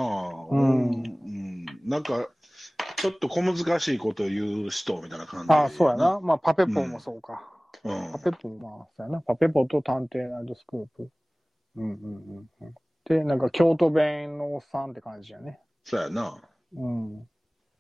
うんうんなんか、ちょっと小難しいこと言う人みたいな感じ。ああ、そうやな。。まあ、パペポもそうか。うんパ。ペポも、まあ、そうやな。パペポと探偵ナイトスクープ。うんうんうんうん。で、なんか京都弁のおっさんって感じやね。そうやな。うん。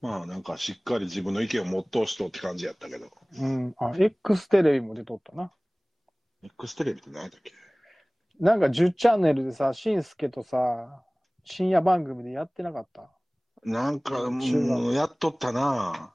まあなんかしっかり自分の意見を持っとう人って感じやったけど。うん。あ、X テレビも出とったな。X テレビって何やっけ？なんか10チャンネルでさ、しんすけとさ、深夜番組でやってなかった？なんか、もうやっとったな。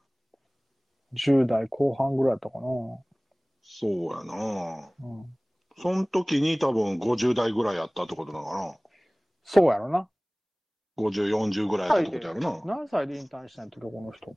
?10 代後半ぐらいやったかな。そうやな。うん。その時に多分50代ぐらいやったってことなのかそうやろな。な。50、40ぐらいやったってことやろな。何歳で引退したんやったっけ、この人。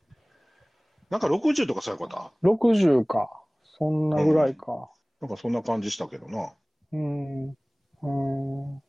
なんか60とかそういうこと？60か。そんなぐらいか。なんかそんな感じしたけどな。うーん。うーん。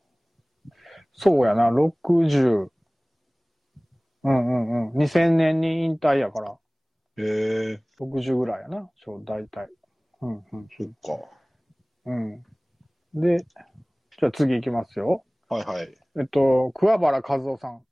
そうやな、60。うんうんうん。2000年に引退やから、へえ、60ぐらいやな、ちょう大体。うんうんそっか。うん。で、じゃあ次行きますよ。はいはい。えっと、桑原和夫さん。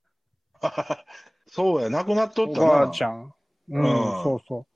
そうや、亡くなっとおったな。ばあちゃん。うん、うんそうそ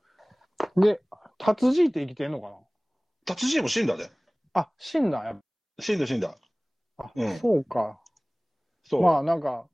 う。で、達人って生きてんのかな達人も死んだで。あ、死んだんや。死んだ死んだ。あ、うんそうか。そう。まあなんか、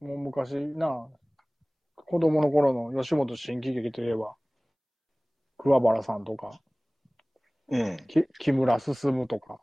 もう昔な、子供の頃の吉本新喜劇といえば、桑原さんとか、うん。き木村進とか、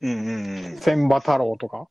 うんうんうん。千葉太郎とか、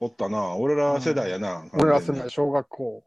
おったな。俺ら世代やな。俺ら世代小学校。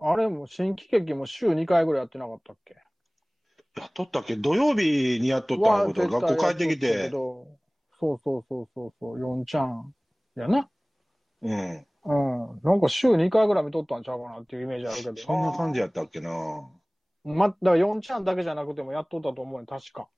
あれも新喜劇も週2回ぐらいやってなかったっけ？やっとったっけ？土曜日にやっとったのこと、学校帰ってきて。どそうそうそうそうそう、4ちゃんやな。うん。うん。なんか週2回ぐらい見とったんちゃうかなっていうイメージあるけど。そんな感じやったっけな。ま、だから4ちゃんだけじゃなくてもやっとったと思うよ、確か。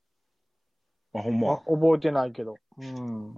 あ、ほんま？あ覚えてないけど。うん。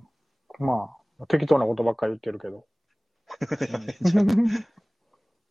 まあ、適当なことばっかり言ってるけど。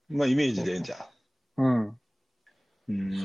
まあ、イメージでええんじゃう？うん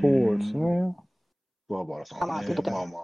そうです。ね。桑原さんねあまあまあま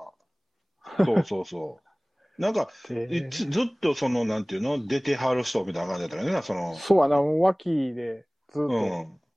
あ。そうそうそう。なんか、でいつずっとその、なんていうの、出てはる人みたいな感じだったよね、その、そうやな、脇でずっと、う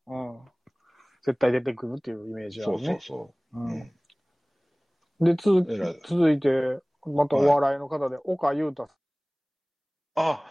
うん、ん。絶対出てくるっていうイメージあそうそう。そう。ううんん。で、続続いて、またお笑いの方で、岡裕太さん。あ、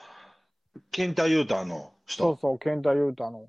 健太裕太の人。そうそう、健太裕太の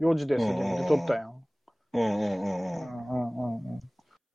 4時ですでも出とったやん。うんうんうんうん。うんうんうんうん。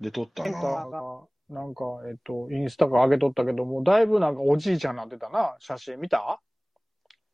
で、撮ったな。が、なんか、えっと、インスタか上げとったけど、もうだいぶなんかおじいちゃんになってたな、写真。見た？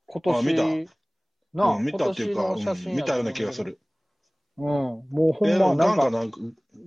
今年。あ見なあ、うん、見たっていうか、うん見たような気がす。る。うん。もうほえ、んま、なんか、かなんか、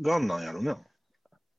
がんなんやろね。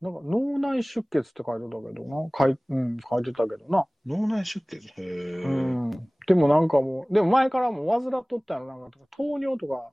なんか脳内出血って書いてたけどな。書い,、うん、書いてたけどな。脳内出血？へえ。うん。でもなんかもう、でも前からも患っとったのなんか、糖尿とか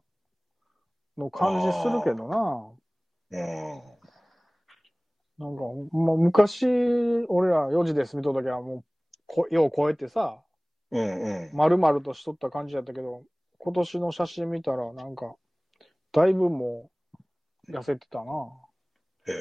の感じするけどな。うん。なんか、まあ、昔、俺ら4時です見とった時はもうこ、よう超えてさ、うんうん。丸々としとった感じやったけど、今年の写真見たら、なんか、だいぶもう、痩せてたな。へえ。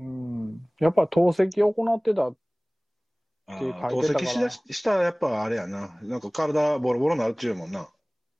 うん。やっぱ透析行ってた。あって書いてたから析しだししたらやっぱあれやな。なんか体ボロボロになるっちゅうもんな。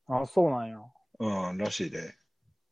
あ、そうなんや。うん、らしいで。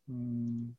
うん。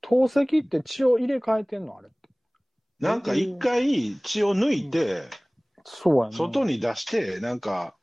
透析って血を入れ替えてんのあれ。なんか一回血を抜いて、そうやな。外に出して、なんか、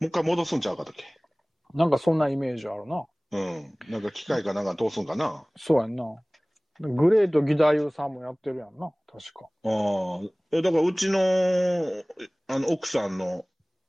もう一回戻すんちゃうかったっけ？なんかそんなイメージあるな。うん。なんか機械かなんか通すんかな？そうやんな。グレート義太夫さんもやってるやんな。確か。ああ。え、だからうちの、あの、奥さんの、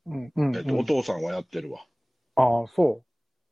うん、うん、えっと、お父さんはやってるわ。ああ、そ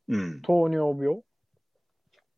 う。うん。糖尿病？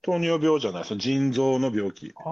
糖尿病じゃない、その腎臓の病気。ああ、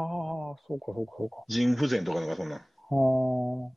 そうか、そうか、そうか。腎不全とかなんかそんな。ああ。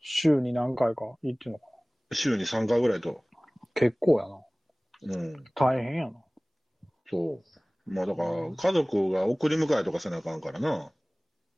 週に何回か行ってんのか週に3回ぐらいと。な。結構やな。うん。大変やな。そう。まあだから、家族が送り迎えとかせなあかんからな。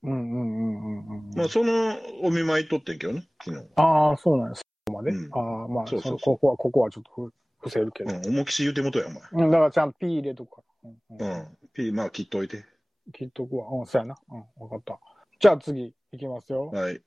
うんうんうんうんうん。まあそのお見舞いとってんけどね、昨日。ああ、そうなんです。そこまで？うんああ、まあ、そうそうここは、ここはちょっとふ伏せるけど。うん、重きし言うてもとや、お前。うん、だからちゃんとピー入れとくから。うん、うんうん。ピー、まあ切っといて。切っとくわ。うん、そうやな。うん、わかった。じゃあ次、いきますよ。はい。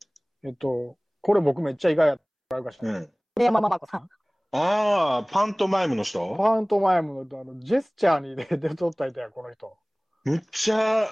えっと、これ僕めっちゃ意外やったからかしら。うん。で、山ママ子さん。ああ、パントマイムの人？パントマイムのあのジェスチャーに出出とった人や、この人。むっちゃ、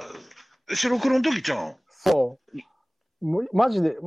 白黒の時じゃん？そう。もうマジで、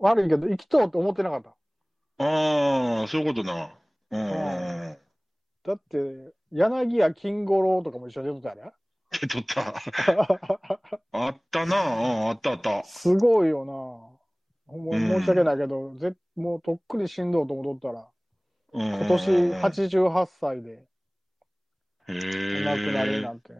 悪いけど、生きとうって思ってなかった。ああ、そういうことな。うんうんうん。だって、柳家金五郎とかも一緒に出とったや出とった。ろ あったな。うん、あったあった。すごいよな。ほんまうん申し訳ないけど、ぜもうとっくにしんどうと思っとったら、今今年88歳でへお亡くなりになえ。って。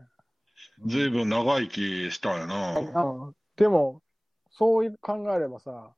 ずいぶん長生きしたんやな。うんでも、そう考えればさ、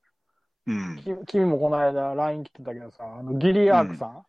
うん。き君もこの間 LINE 来てたけどさ、あのギリアークさん、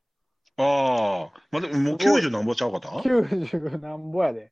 ああ、まあ、でももう90何ぼちゃうかった90なんぼやで。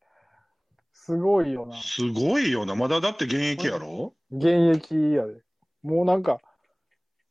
すごいよな。すごいよな。まだだって現役やろ？現役やで。もうなんか、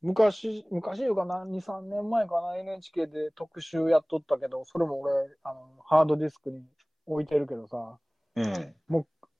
昔、昔いうかな、2、3年前かな、NHK で特集やっとったけど、それも俺、あの、ハードディスクに置いてるけどさ、うん。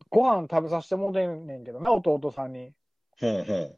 ご飯食べさせてもうてんねんけどな、弟さんに。ほんほん。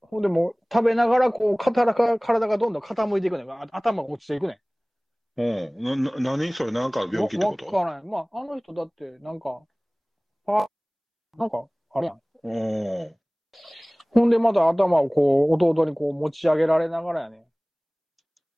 ほんでもう、食べながら、こう、体が、体がどんどん傾いていくねん。あ頭が落ちていくねうん。な、な、何それなんかん。病気ってこわと？わからない。まあ、あの人だって、なんか、パなんか、あれやん。うん。ほんでまた頭をこう、弟にこう持ち上げられながらやねん。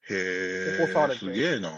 へえ、起こされてすげえな。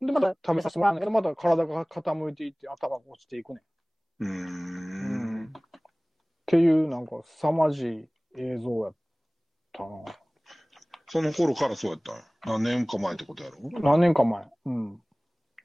で、また食べさせてもらうんだけど、また体が傾いていって頭が落ちていくねうーん。ん。っていう、なんか、凄まじい映像やったな。その頃からそうやった何年か前ってことやろ？何年か前。うん。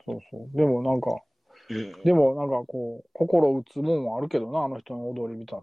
そうそう。でもなんか、えでもなんかこう、心打つもんはあるけどな、あの人の踊り見たら。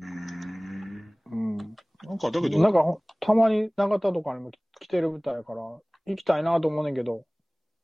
うーん。うん。なんかだけど、なんかたまに永田とかにも来てるみたいやから、行きたいなと思うねんけど、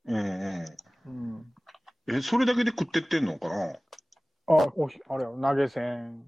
うんううん。ん。え、それだけで食ってってんのかな？あ、おひあれや、投げ銭。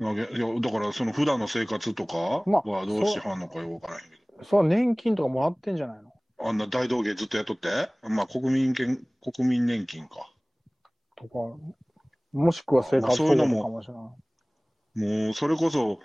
いや、だからその普段の生活とかまあはどうしはんのかよくわからへんけど。それは年金とかもらってんじゃないの？あんな大道芸ずっとやっとって？まあ国民権、国民年金か。とか、もしくは生活保護そういうのもかもしれない。もうそれこそ、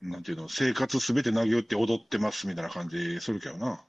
なんていうの、生活すべて投げ打って踊ってますみたいな感じするけどな。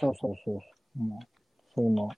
そうそうそう。まあ、そんな、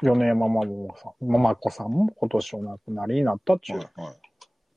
米山ママさん、ママ子さんも今年お亡くなりになったっちゅう。はい、は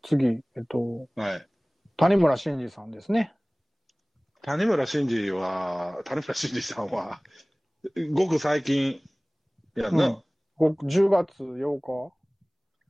次、えっと、い。はい。谷村新司さんですね。谷村新司は、谷村新司さんは、ごく最近やんな。ご10月8日、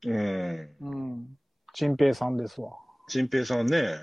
うん。うん、陳平さんですわ。陳平さんね。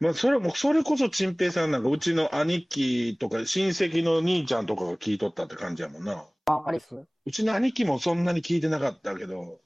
まあ、それも、それこそ陳平さんなんか、うちの兄貴とか親戚の兄ちゃんとかが聞いとったって感じやもんな。あ、アリスうちの兄貴もそんなに聞いてなかったけど、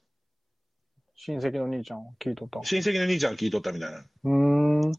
親戚の兄ちゃん聞いとった。う親戚の兄ちゃん聞いとったみたいな。ーん。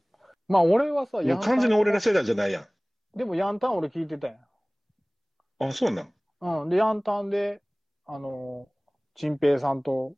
まあ、俺はさ、もう完全に俺ら世代じゃないやん。でもヤンタン俺聞いてたやん。あ、そうなん。うん。で、ヤンタンで、あの、陳平さんと、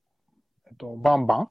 えっと、バンバン、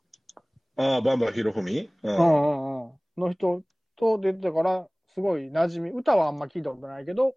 ああ、バンバンひろふみ？う。うんんうんうん、の人と出てたから、すごい馴染み、歌はあんま聞いたことないけど、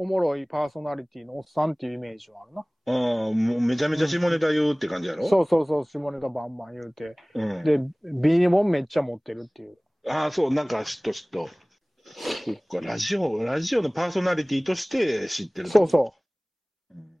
おもろいパーソナリティのおっさんっていうイメージはあるな。ああ、もうめちゃめちゃ下ネタ言うって感じやろ？そうそうそう、下ネタバンバン言うて。うん。で、ビニモンめっちゃ持ってるっていう。ああ、そう、なんか知っと知っと。そっか、ラジオ、ラジオのパーソナリティとして知ってる。そうそう。うん。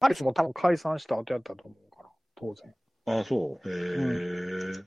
アリスも多分解散した後やったと思うから、当然。ああ、そう。へえ。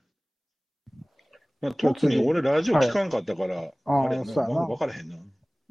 まあ、特に俺ラジオ聞かんかったから、あああれやな、分からへんな。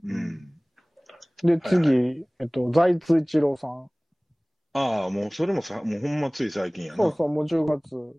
うん。で、次、はいえっと、財津一郎さん。ああ、もうそれもさ、もうほんまつい最近やな。そうそう、もう10月。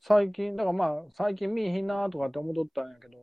最近、だからまあ、最近見えひんなとかって思っとったんやけど、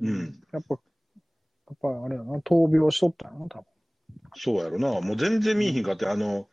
うん。やっぱ、やっぱあれやな、闘病しとったんやな、多そうやろな。もう全然見えひんかって、あの、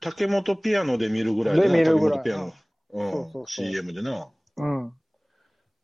竹本ピアノで見るぐらいで見るぐらい竹本ピアノ。うん、そうそうそう CM でな。分。うん。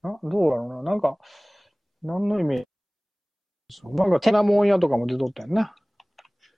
な、どうやろうな、なんか、何の意味そうなんか、テナモン屋とかも出とったんやな。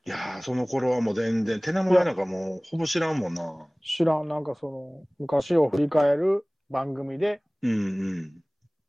いやー、その頃はもう全然、手名前なんかもうほぼ知らんもんな。知らん、なんかその、昔を振り返る番組でうんうん。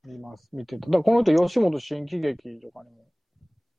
見ます、見てた。だからこの人、吉本新喜劇とかにも、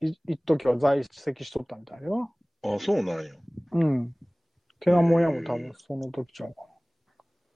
い一時は在籍しとったみたいだよあ、そうなんや。な。うん。テナモン屋も多分その時ちゃうか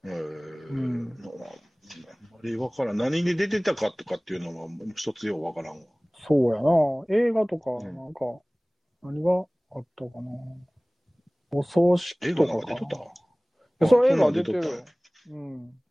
えーんまああんまりわからん。何に出てたかとかっていうのは一つようわからんわ。な。そうやな。映画とか、うんなんか、何があったかなお葬式映とかかな画なんか出とった？いやそれ映画あ出てる。うん。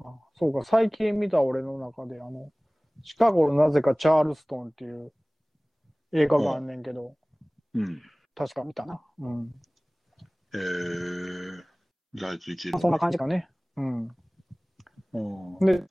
あ、そうか、最近見た俺の中で、あの、シカゴのなぜかチャールストンっていう映画があんねんけど、うん。確か見たな。うん。えー、第一一そんな感じかね。うん。うんで、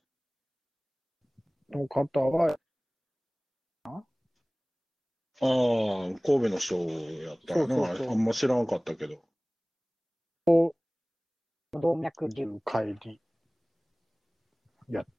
の方は、ああ、神戸の人やったらなそうそうそうあんま知らんかったけど。動脈瘤解離。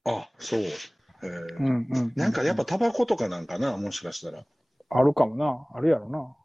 あ、そう。えーうんうん。なんかやっぱタバコとかなんかな、もしかしたら。あるかもな。あるやろな。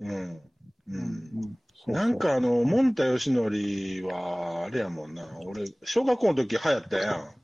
うん。うん。ん。そうそうなんかあの、モンタヨシノリは、あれやもんな。俺、小学校の時流行ったやん。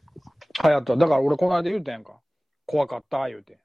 流行った。だから俺この間言うたやんか。怖かった、言うて。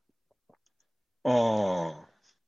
ああ。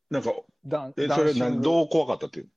なんか、ダンえ、それ何、ダンシングどう怖かったっていう？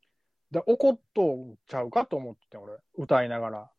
だ怒っとんちゃうかと思ってて俺、歌いながら。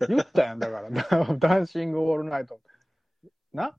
言ったやん、だから。ダンシングオールナイト。な？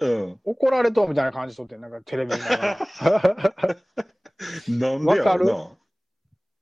うん。怒られとんみたいな感じとってん、なんかテレビ見ながら。なんでやろわかる？な。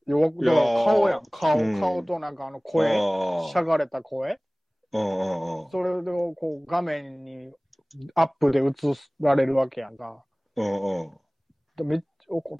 よだから顔やん。顔、うん顔となんかあの声、しゃがれた声。ああ。うんうんうん。それをこう画面にアップで映られるわけやんか。うんうん。でめっちゃ怒っ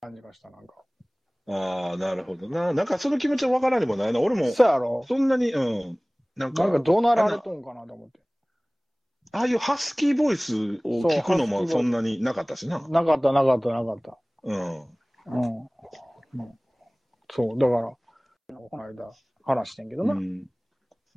た感じがした、なんか。ああ、なるほどな。なんかその気持ちはわからんでもないな。俺も、そうやろそんなに、うん。なんか、なんか怒鳴られとんかなと思って。ああいうハスキーボイスを聞くのもそんなになかったしな。なかった、なかった、なかった。うん。うん。うんそう、だから、この間話してんけどな。うん。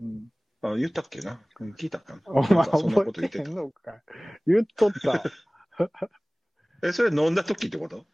うん。あ言ったっけな？うん聞いたかな？お前そんなこ覚えと言っててた。のかい。言っとった。え、それ飲んだ時ってこと？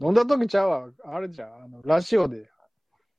飲んだ時ちゃうわ。あれじゃん、あの、ラジオで。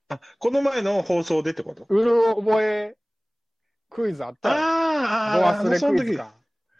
あ、この前の放送でってこと？うる覚えクイズあった？よ。ああ、ご忘れその時、クイズか。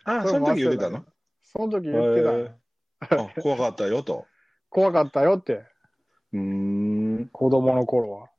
あその時言ってたの？その時言ってたよ。あ、怖かったよと。怖かったよって、うーん。子供の頃は。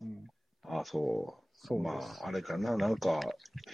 うん。あ、そ。そううで。ますあ、あれかな。なんか、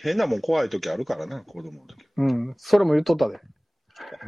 変なもん怖い時あるからな、子供の時。うん。それも言っとったで。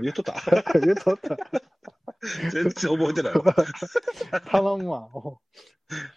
言っとった？言っとった。全然覚えてないわ。頼むわ。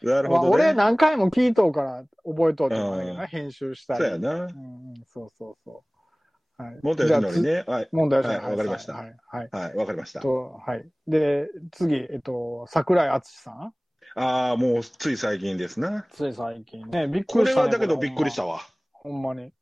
なるまあ、ほどね。俺何回も聞いとうから覚えとうってもあれやうな、編集したり。そうやな。うんうん、そうそうそう。はい。もっとよしのりね。はい。問題はいわかりましたはい。はい。はい、わかりました。と、はい。で、次、えっと、桜井敦さんああ、もうつい最近ですな。つい最近ね、びっくこりした、ね。れはだけどびっくりしたわ。ほんまに。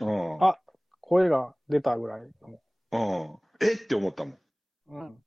うん。あ声が出たぐらい。うん。え？って思ったもん。うん。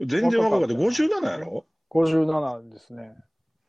全然若かった。57やろ？57ですね。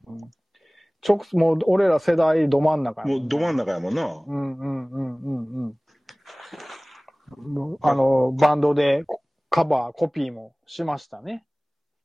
うん。直、もう俺ら世代ど真ん中やもうど真ん中。中やもんな。うんうんうんうんうん。あの、バンドでカバー、コピーもしましたね。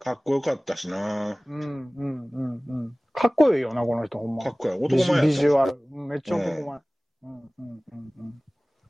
かっこよかったしな。うんうんうんうん。かっこいいよな、この人、ほんま。かっこいい。男前やビジュアル。うんめっちゃ男前。うんうんうんうん。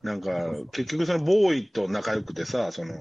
なんか、結局そのボーイと仲良くてさ、その。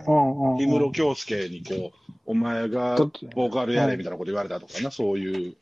氷室京介にこう、お前がボーカルやれみたいなこと言われたとかな、そういう。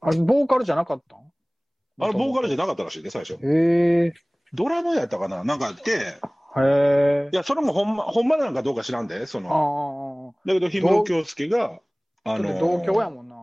あれ、ボーカルじゃなかったん？あれ、ボーカルじゃななかったらしいね、最初。へえ。ドラムやったかな？なんかて、へえい。や、それもほんま、ほんまなんかどうか知らんで、その、あだけど、氷室京介が、あ。あの同居やもんな。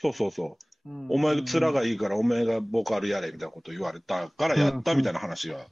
そうそうそう。うんお前面がいいから、お前がボーカルやれみたいなこと言われたからやったみたいな話は、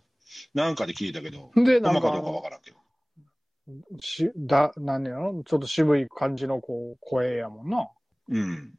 なんかで聞いたけど、で、ほなんんかまかどうかわからんけど。し、だ、なんやろ？ちょっと渋い感じのこう声やもんな。うん。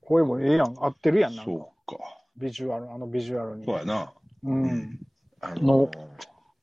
声もええやん。合ってるやん、なんか。そうか。ビジュアル、あのビジュアルに。そうやな。う。うんあののー、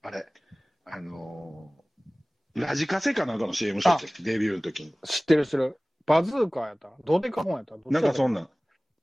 あれ、あのー、ラジカセかなんかの CM しとって、デビューの時に。知ってる知ってる。バズーカーやった。ドデカ本やった？なんかそんな。なん。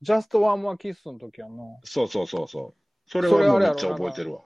ジャストワンモアキスの時やんな。そうそうそうそう。それはもうめっちゃ覚えてるわ。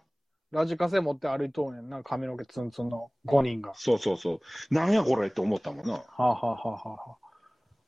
ラジカセ持って歩いとんねんな。髪の毛ツンツンの5人が。そうそうそう。なんやこれって思ったもんな。はあ、はあはあはあはあ、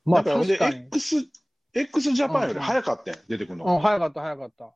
まあ確かに。X、X ジャパンより早かったん、出てくるの。うん、早かった早かった。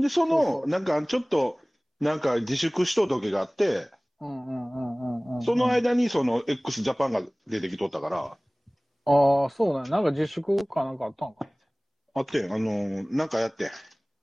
で、そそうの、そうなんかちょっと、なんか自粛しとう時があって、うんうんうんうんうん。その間にその X ジャパンが出てきとったから、ああ、そうなんやなんか自粛かなんかあったんか。あってん、あのーなんかやってん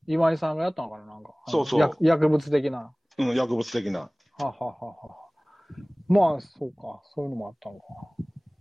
今井さんがやったのかななんか。そうそう薬薬物的な。うん、薬物的な。はあ、はあはあはあ、まあ、そうか。そういうのもあったのか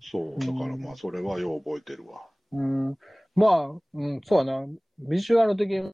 そう、だからまあ、それはよう覚えてるわ。な。うん。まあ、うん、そうやな。ビジュアル的に、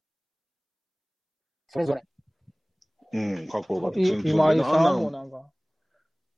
それぞれ。うん、かっこよかった。いツンツンで今井さんもなんか、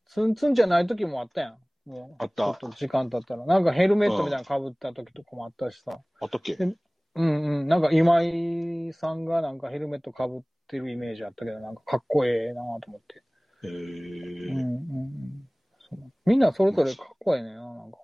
ツンツンじゃない時もあったやん。もう、あったちょっと時間経ったら。なんかヘルメットみたいなの被った時とかもあったしさ。あったっけ？うんうん。なんか今井さんがなんかヘルメット被ってるイメージあったけど、なんかかっこええなと思って。へうんえうんうんそうみんなそれぞれかっこええねんな、なんか。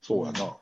そうやな。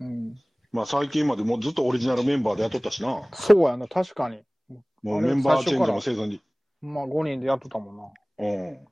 うん。まあ最近までもうずっとオリジナルメンバーでやっとったしな。そうやな、確かに。もうメンバーチェンジもせずに。まあ5人でやっとったもんな。うん。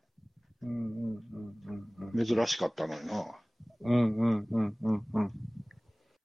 珍しかったのにな。うんうんうんうんうん。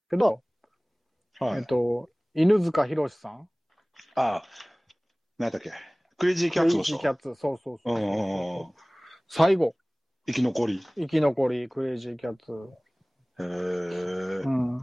けど、はい。えっと、犬塚弘さんああ、何やったっけ。クレイジーキャッツの人クレイジーキ。ャッツ、そうそうそうう。んうんうん。最後、生き残り。生き残り、クレイジーキャッツ。へえう。ん。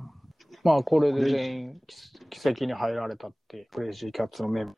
まあ、これで全員奇奇跡に入られたって、クレイジーキャッツのメンバ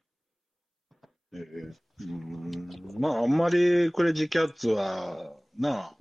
えーうんまあ、あんまりクレイジーキャッツは、なあ、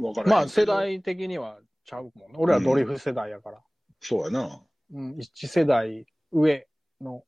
わからー。ない。まあ、世。代的にはちゃうもんね。俺はドリフ世代やから。そうやな。うん、一世代上の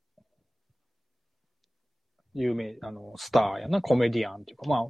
有名、あの、スターやな、コメディアンっていうか、まあ、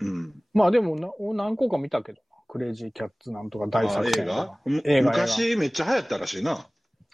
うん。まあでもな、何個か見たけどな、クレイジーキャッツなんとか大あ作映画戦とか。む映画昔めっちゃ流行ったらしいな。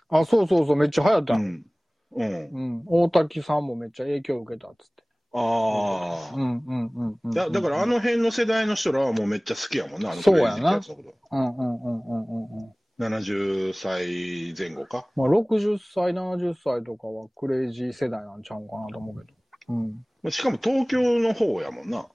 あ、そうそうそう、めっちゃ流行った。うん。うん。うん。大滝さんもめっちゃ影響を受けたっつって。ああ。うんうんうんうん。だだからあ、の辺の世代の人らはもうめっちゃ好きやもんな、あのそうやな。うんうんうんうんうんうん。70歳前後か。まあ60歳、70歳とかはクレイジー世代なんちゃうかなと思うけど。うん。しかも東京の方やもんな。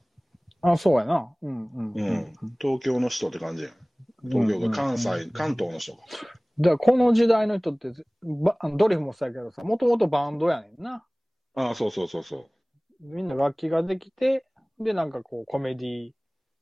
あ、そうやな。うんうんうん。東京の人って感じやん。東京が関西、関東の人か。だからこの時代の人ってぜばドリフもそうやけどさ、もともとバンドやねんな。ああ、そうそうそうそみんな楽器ができて、で、なんかこうコメディ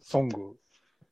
ソング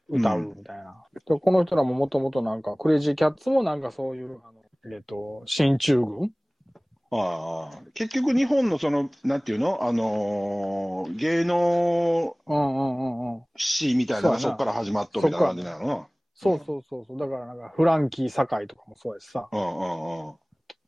歌うみたいな。でこの人らももともとなんか、クレイジーキャッツもなんかそういう、あのえっと、進駐軍う。ああ、結局日本のその、なんていうの？あのー芸能うんうんうんうん。史みたいなのがそこから始まっとるみたいな感じなの？な。そうそうそうそう。だからなんか、フランキー堺とかもそうやしさ、うんうんうん。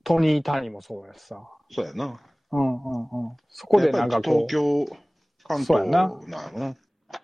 トニー・タニもそうやしさ。そうやな。うんうんうん。そこでなんかこやっぱり東京、関東やななの？な。う、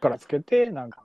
からつけて、なんか、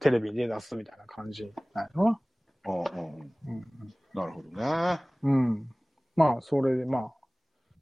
テレビで出すみたいな感じなんやろな。うんうん。うんなるほどね。うん。うん。まあ、それで、まあ、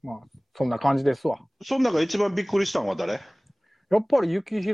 まあ、そんな感じですわ。その中一番びっくりしたのは誰？やっぱり、幸宏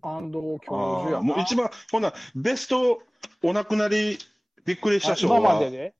教授やな。もう一番、ほな、ベストお亡くなりびっくりした人あ今まは、でで？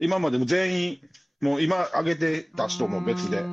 今までも全員、もう今挙げてた人も別でう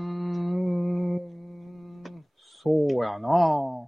そうやな。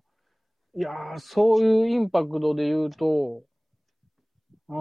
いやー、そういうインパクトで言うと、うー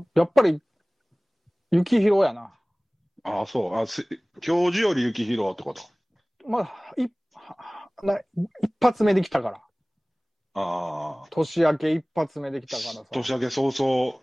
ん、やっぱり、幸宏やな。ああ、そう。あす教授より幸宏ってこと？まあ、いな一発目できたから。ああ、年明け一発目できたからさ。年明け早々、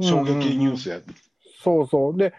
衝撃ニュースや。そうそう。で、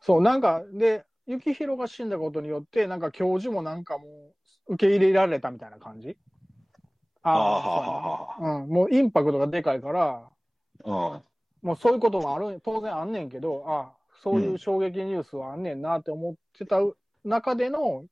そう、なんか、で、幸宏が死んだことによって、なんか教授もなんかもう、受け入れられたみたいな感じ？ああ、うん、もうインパクトがでかいから、あ、はあ。もうそういうこともある、当然あんねんけど、あそういう衝撃ニュースはあんねんなって思ってた中での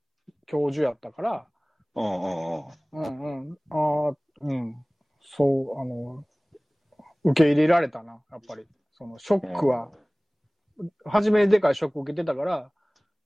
教授やったから、うん。うんうんうん。うんうん、ああ、うん、そう、あの、受け入れられたな、やっぱり。そのショックは、初めにでかいショック受けてたから、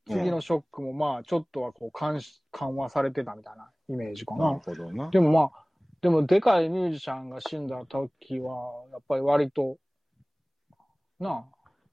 次のショックもまあ、ちょっとはこう緩し緩和されてたみたいなイメージかなるな。ほどな。でもまあ、でもでかいミュージシャンが死んだ時は、やっぱり割と、なあ、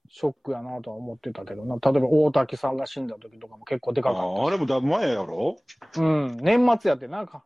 ショックやなとは思ってたけどな。例えば大滝さんが死んだ時とかも結構でかかっあああれもだいぶ前やろ？た。うん、年末やってなんか、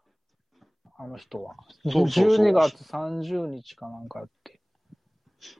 あの人は。そうそうそう12月30日かなんかやって。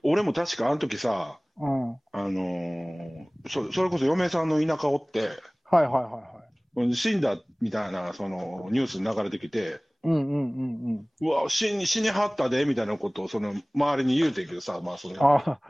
俺も確かあの時さ、うん。はいあのーそそれこそ嫁さんの田舎おって、はいはいはい。死んだみたいなそのニュースに流れてきて、うんうんうんうん。うわ死に、死にはったでみたいなことをその周りに言うてんけどさ、まあ、そのああ、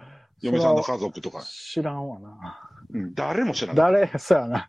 嫁さんの家族とか、知らんわな。うん、誰も知らない。誰、そうやな。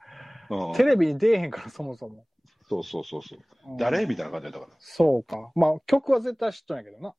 うんテレビに出えへんから、そもそも。そうそうそうそう。うん誰みたいな感じだったから。そうか。まあ、曲は絶対知っとんやけどな。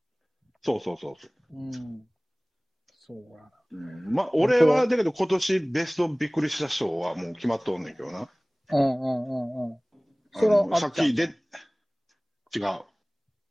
そうそうそうそう。うん。そうやな。うん、まあ、俺は、だけど今年ベストびっくりした賞はもう決まっとんねんけどな。うんうんうんうん。あそれはのさっきで、違う。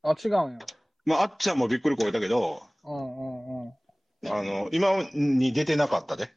あ、違うんや。まあ、あっちゃんもびっくりこえたけど、うんうんうん。あの、今に出てなかったで。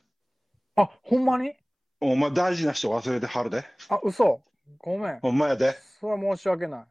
あ、ほんまに？お前大事な人忘れてはるで。あ、嘘。ごめん。ほんまやで。それは申し訳ない。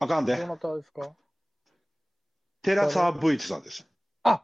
あかんでど。なたですか？寺澤ブイチさんです。あ、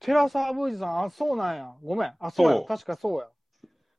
寺澤ブイジさん、あ、そうなんや。ごめん。あ、そうや。確かそうや。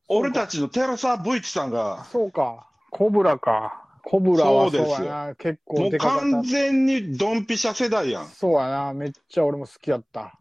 俺たちの寺澤ブイチさんが、そうか。コブラか。コブラはそうやな。結もう構でかか完った。全にドンピシャ世代やん。そうやな。めっちゃ俺も好きやった。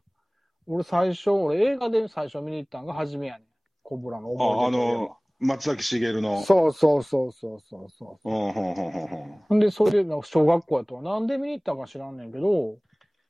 俺最初、俺映画で最初見に行ったんが初めやねん。コブラのああ覚えてるの、松崎しげるの。そうそうそうそうそうそう。うん、ほんほんほんほん。で、それで小学校やと。なんで見に行ったか知らんねんけど、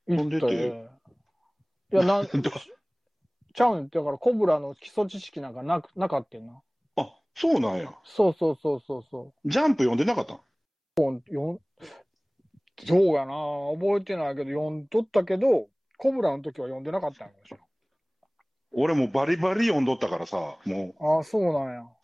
行ったなんでよ。いや、なん、どちゃうねん？だから、コブラの基礎知識なんかなくなかったんな。あ、そうなんや。そうそうそうそうそジャンプ読んでなかった。よんそうやな。覚えてないけど、読んどったけど、コブラの時は読んでなかったんや俺もうバリバリ読んどったからさ、もああ、そうなんや。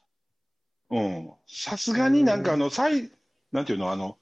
う、うん。さすがになんかあの、最、なんていうの、あの、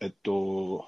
えっと、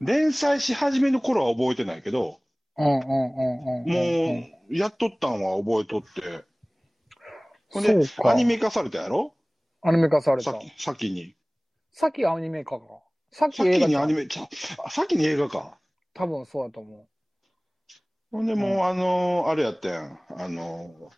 連載し始めの頃は覚えてないけど、うんうんうんうんうん。もう、やっとったんは覚えとって、ほんでアニメ化されたやろ？アニメ化されたさ。っき、先に。さっきアニメ化か。さっき先映画かにアニメ、ちゃあ先に映画か。多分そうだと思ほんでもう、うんあのあれやったやん。あの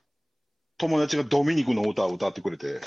友達がドミニクの歌を歌ってくれて、う。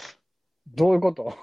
どういうこと？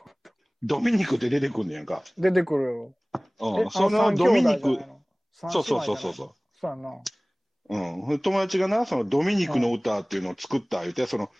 ドミニクって出てくんねやんか。出てくるよ。えうん、そのドミニク兄弟じゃない、の？三そうそう姉妹じゃないそうそうそそうやな。う。うん、友達がな、そのドミニクの歌っていうのを作った言うて、その。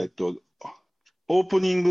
えっと、オープニン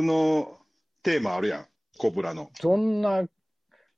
グのテーマあるやん。コブラの。そんな、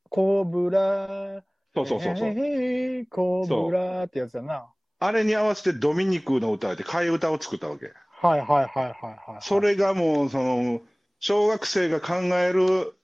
コブラ、そうそうそうそう。へへへコブラってやつやな。あれに合わせてドミニクの歌で替え歌を作ったわけ。はいはいはいはいはい。そ、れがもう、その、小学生が考える、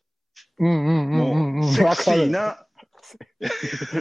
うんうんうんうんうん。セクシーわな、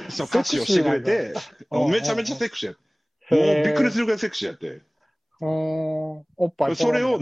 そう歌詞をしてくれて、うんめちゃめちゃセクシーやもうびっくりするぐらいセクシーやって。おっぱいそれを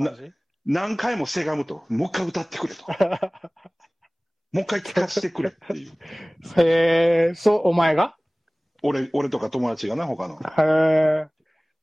何回もせがむと、もう一回歌ってくれと、もう一回聞かせてくれっていう。じへえ、そう、お前が？俺、俺とか友達がな、他の。へえ。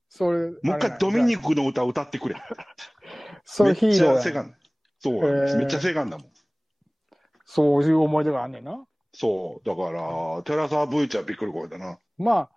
それ、もう一回ドミニク。クの歌を歌ってくれ。そめっちゃせがん。そうめっちゃせがんだもん。そういう思い出があんねんな。そう。だから、テラサー V ちゃんびっくりこいだな。まあ、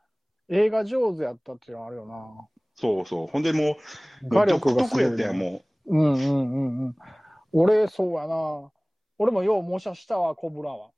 映画上手やったっていうのはあるよな。そうそう。ほんでもう、力がすごいね特やったもうんうんうんうん。俺、そうやな。俺もよう模写したわ、コブラは。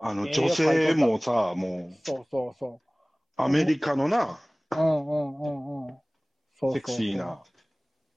う。あの、えー女性もさ、もう、そうそうそアメリカのな、う。うんうんうんうん。そうそうそうセクシーな。。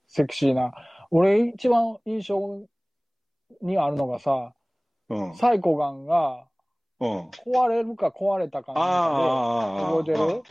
セクシーな。俺、一番印象にあるのがさ、うん。サイコガンがうん。壊れるか壊れたかなん覚えてる？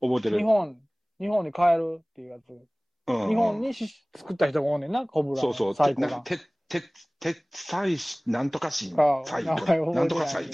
覚えてる。で日本、日本に帰るっていうやつ。うん日本にし作った人がおんねんな、コブラの。そうそう、サイコガン。てなんかて、て、て、祭し、なんとかし、あ祭、なんとか祭。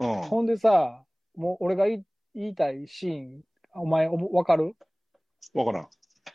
うん。ほんでさ、もう俺が言い言いたいシーン、お前おぼわかる？わからん。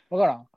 わからん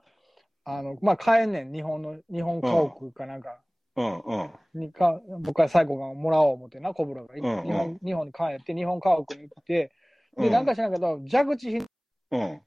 あの、まあ、帰んねん、日本の、日本家屋かなんか、うんうん。にか、僕は最後がもらおう思ってな、コブラが。うんうん日本、日本に帰って、日本家屋に行って、で、うんなんか知らんけど、蛇口ひうん。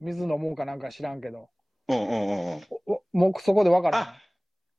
水飲もうかなんか知らんけど、うんうんうんうん。おおもうそこでわからん。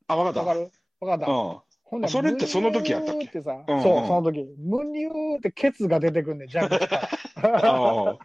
あ、わかった。わかる？わかった。うん。ほんそれってその時やったっけ？ってさ、うんうんそう、その時、ムニューってケツが出てくんねん、蛇口から。あ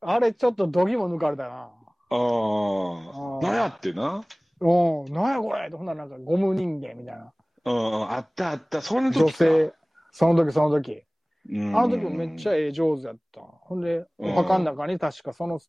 あれ、ちょっと度肝抜かれたな。あ。ああ。なんやってな？うん、なんやこれ？ほんならなんかゴム人間みたいな。うんうん。あったあった。その時か。女性、その時その時。うん。あの時もめっちゃ絵上手やった。ほんで、うんお墓の中に確かその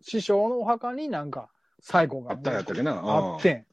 師匠のお墓になんか最後があったんやったっけな？あってん。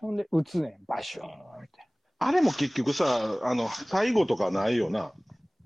ほんで、撃つねん、バシューンって。あれも結局さ、あの、最後とかないよな。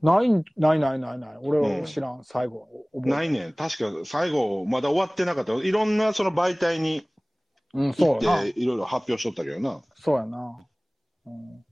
ないん、ないないないない。俺うんは知らん、最後。覚えてないねん。確か最後、まだ終わってなかった。いろんなその媒体にうん、行っ。ていろいろ発表しとったけどな。そうやな。うん。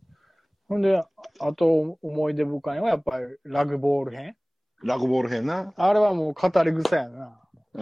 ほんで、あと思い出深いのはやっぱりラグボール編。ラグボール編な。あれはもう語り草やな。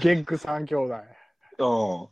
ゲッグ三兄弟。うん。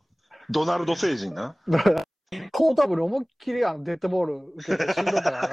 ドナルド星人な。だから、ポータブル思いっきりあのデッドボール受けて死んどったから。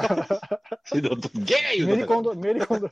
ゲー言うとったからメリコンド、メリコンド、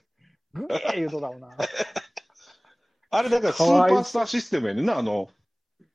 グー言うとったもんな。あれだからスーパースターシステムやねんな、あの、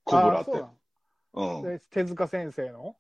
コブラってう。なん手塚先生の？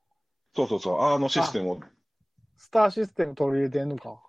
そうそうそう。あのシステムを。スターシステム取り入れてんのか。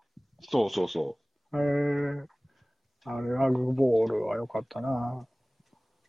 そうそうそへえ。あれ、ラグボールは良かったな。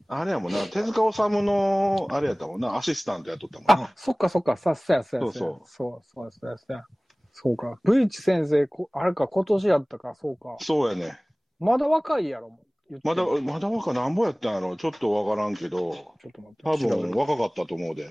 う。あれやもんな、手塚治虫の、あれやったもんな、アシスタントやっとったもんあな、。そっかそっか、さ、そうや、そうや、そうそうそうそうや、そうや。そうか。ブイチ先生、こあれか、今年やったか、そうか。そうやね。まだ若いやろ、まだ、まだ若なんぼやったんやろちょっとわからんけど、ちょっと待って。多分若かったと思うで。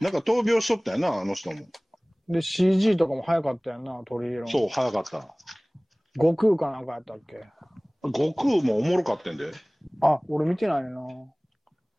なんか闘病しとったよな、あの人も。で、CG とかも早かったやんな、取り入れるの。そう、早かった。悟空かなんかやったっけ？悟空もおもろかったんで。あ、俺見てないな。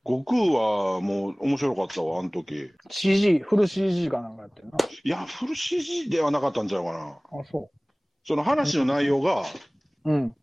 悟空はもう面白かったわ、あの時。CG、フル CG かなんかやってんな。いや、フル CG ではなかったんちゃうかな。あ、そその話の内容が、う。うん。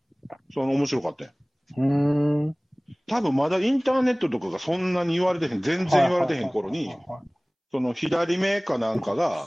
その面白かったよ。うーん。多分まだインターネットとかがそんなに言われてへん、全然言われてへん頃にその左目かなんかが。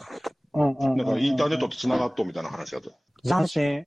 なんかインターネットと繋がっとみたいな話だった。斬新。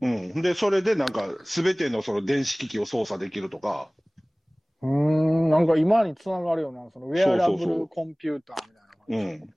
うん。で、それでなんか、すべてのその電子機器を操作できるとか、うーん、なんか今につながるような、そのウェアラブルコンピューターみたいな。うん。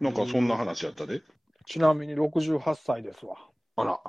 なんかそんな話やったで。ちなみに68歳ですわ。あら、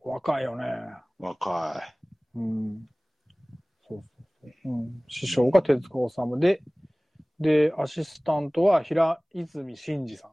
若いよね。若うん。そうそうそう。うん。師匠が手塚治虫で、で、アシスタントは平泉真二さん。い。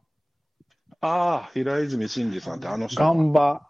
ああ、平泉真二さんってあの人。ガンバ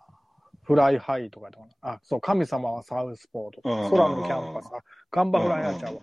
フライハイとかやったかな。あ、そう、神様はサウスポーとか、うん空のキャンバス。あガンバフライハイちゃうわ。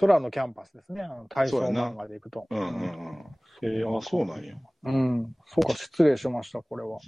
空のキャンバスですね。あの体操漫画でいくと。うんうんうん。えー、あ、そうなんや。うん。そうか、失礼しました、これは。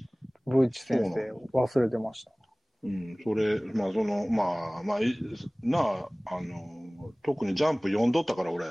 武一先生、忘れてました。うん、それ、まあ、その、まあ、まあ、いなあ、あの、特にジャンプ読んどったから、俺。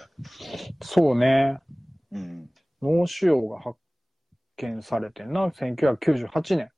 そうね。うん。脳腫瘍が発見されてんな、1998年。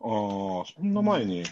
ああ、そんな前に、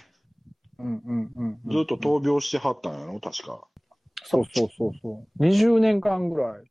うんうんうん、ずっと闘病してはったんやろ、確か。そうそうそうそう。20年間ぐらい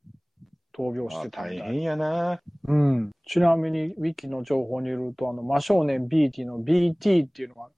闘病しあてたみたい。大変やな。うん。ちなみに、ウィキの情報によると、あの、真少年 BT の BT っていうのは、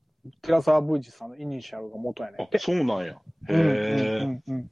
寺沢ブイチさんのイニシャルが元やねんあって。そうなんや。へうんえ。うんうん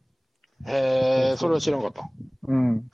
へえ、それは知らんかった。うん。うん。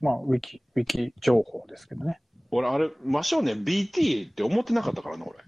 まあ、ウィキ、ウィキ情報ですけどね。俺、あれ、真正面 BT って思ってなかったからな、俺。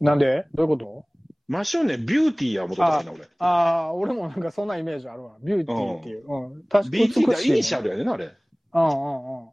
なんで？どういうこと？真正面ビューティーや思ってたからな、俺。ああ、俺もなんかそんなイメージあるわ。ビューティーっていう。うん。確かに BT って美しい、イニシャルやねんな、あれ。うんうんうん。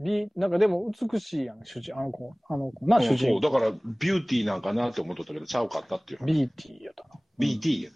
美、なんかでも美しいやん、主人、あの子、あの子な、うん主人そう、だから、ビューティーなんかなって思っとったけど、ちゃうかったっていう話。ビーティーやったな。BT や。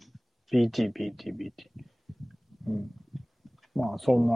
BT、BT、BT。うん。まあ、そんな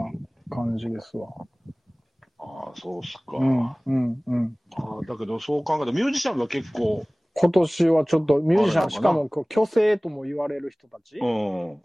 感じですわ。ああ、そうっすか。うん、うん、うん。ああだけど、そう考えたら、ミュージシャンが結構、今年はちょっとミュージシャン、しかもこう虚勢とも言われる人たちうん。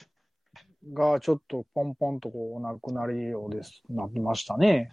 がちょっとポンポンとこうお亡くなりようです、なりましたね。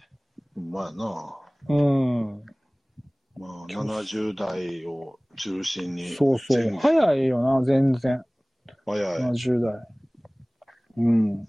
まあな。うん。まあ、70代を中心に。そうそう。早いよな、全然。早い。70代。うん。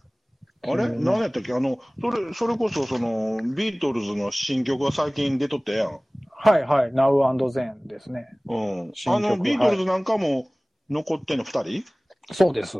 あれ？うん何やったっけ？あの、それ、それこそ、その、ビートルズの新曲が最近出とったやん。はいはい。Now and Then ですね。うん。あの、ビートルズなんかも残ってんの？二人？そうです。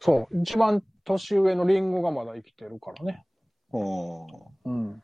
そう。一番年上のリンゴがまだ生きてるからね。うん。うん。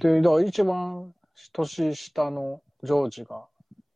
で、だから一番年下のジョージが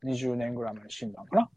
20年ぐらい前に死んだんかな。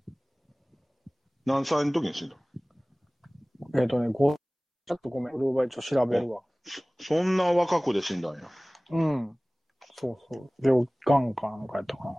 何歳の時に死んだえっ、とね、ごちょっとごめん。俺は一応調べるわ。そんな若くで死んだんや。うん。そうそう。病、がんかなんかやったかな。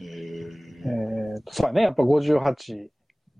へええ。っ、と、そうやね。やっぱ58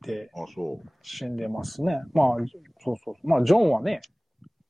であ、そう。死んでますね。まあ、そうそう。まあ、ジョンはね、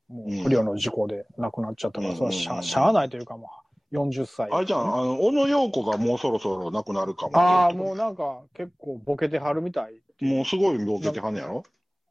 もう不慮の事故で亡くなっちゃったから、うんそれはしゃしゃあないというか、まあ、40歳。あれじゃん、あの、小野洋子がもうそろそろ亡くなるかも。ああ、もうなんか結構ボケてはるみたい。もうすごい病気てはんねやろ？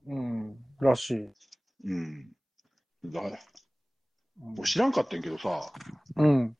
うん、らしい。うん。だうん知らんかったんやけどさ、うん。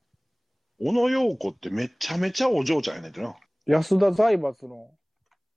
小野陽子ってめちゃめちゃお嬢ちゃんやねんてな。安田財閥の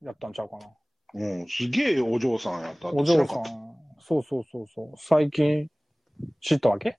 やったんちゃうかな。うん、すげえお嬢さんやったお嬢さん。そうそうそうそう。最近知ったわけ？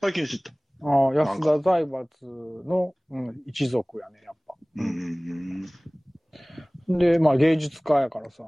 最近知った。ああ、安田財閥の、うん、一族やね、やっぱ。うんうんで、まあ芸術家やからさ、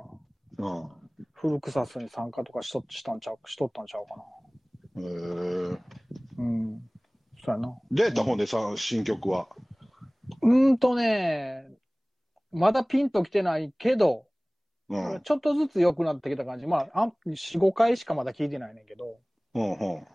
うん。あフルクサスに参加とかしとしたんちゃうしとったんちゃうかな。へえ。うん。そうやな。どうやったほんでさ、新曲は。うーんとね、まだピンときてないけど、うん。ちょっとずつ良くなってきた感じ。まあ、あ4、5回しかまだ聞いてないねんけど、うんうん。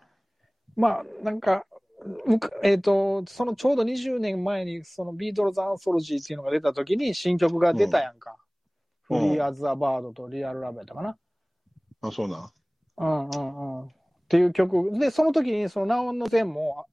まあ、なんか、えっ、と、そのちょうど20年前に、そのビートルズ・アンソロジーっていうのが出た時に新曲が出たやんか。うん Free as a Bird と Real Love やったかな。あ、そうなん。うんうんうん。っていう曲。で、その時に、その、 Now and Then も、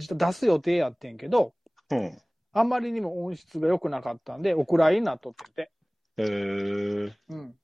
実は出す予定やってんけど、うん。あんまりにも音質が良くなかったんで、お蔵になっとってて。へえ。うん。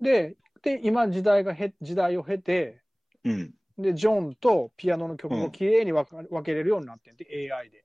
で、で、今時代がへ、時代を経て、うん。で、ジョンとピアノの曲をきれいに分か分けれるようになってんて、AI で。へ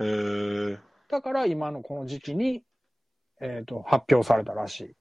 え。だから今のこの時期に、えっ、と、発表されたらしい。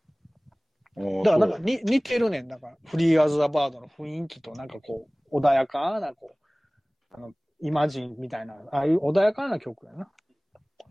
だから、なんかに似てるねん。だから、フリーアズ・ア・バードの雰囲気と、なんかこう、穏やかな、こう、あの、イマジンみたいな、ああいう穏やかな曲やな。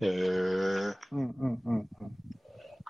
へえ。うんうんうんうん。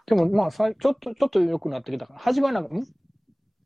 でも、まあ、さいちょっと、ちょっと良くなってきたから、始まりなんか、ん？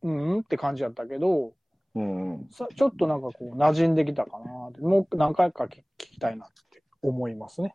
うんって感じやったけど、うんうん。さちょっとなんかこう、馴染んできたかなって。もう何回か聞聞きたいなって思いますね。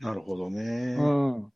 なるほどね。うん。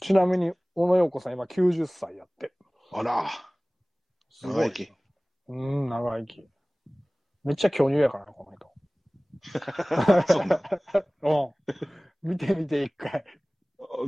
ちなみに、小野洋子さん今90歳やって。あら。すごい。長生き。うん、長生き。めっちゃ巨乳やからな、この人。そうなん。うん。見てみて、一回。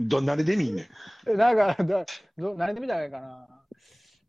ど、誰で見んねん。えなんか、だど何で見たらいいかな。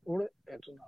俺、えっとな、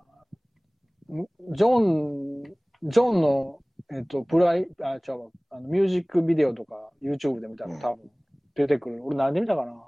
むジョン、ジョンの、えっと、プライ、あ、違うわあの、ミュージックビデオとか YouTube で見たら多分出てくる。俺何で見たかな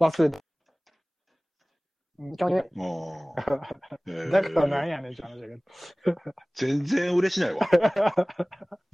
忘れた。だからなんやねんって話だけ全然嬉しないわ。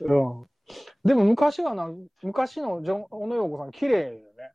ど。うん。でも昔はな、昔のジョン、小野洋子さん綺麗よね。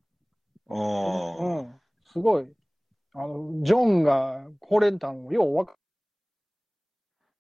ああ。うん。すごい。あの、ジョンが惚れたのようわか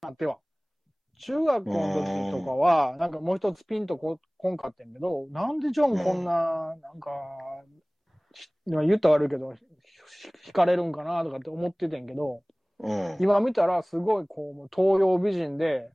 なっては。中学校の時とかは、なんかもう一つピンとここんかってんけど、なんでジョンこんな、なんか、ひ今言ったら悪いけど、ひ惹かれるんかなとかって思っててんけど、うん。今見たらすごいこう、もう東洋美人で、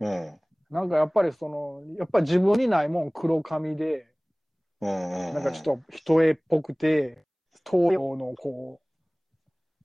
うん。なんかやっぱりその、やっぱり自分にないもん黒髪で、うん。なんかちょっと人絵っぽくて、東洋のこ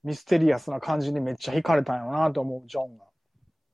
う、ミステリアスな感じにめっちゃ惹かれたんやろなと思う、ジョンが。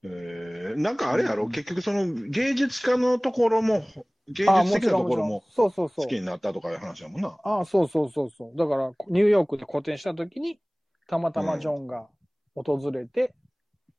えー、なんかあれやろ、結局その芸術家のところも、芸術的なところんもそうそうそう好き。になったとかいう話やもんな。ああ、そうそうそうそう。だから、ニューヨークで個展した時に、たまたまジョンが訪れて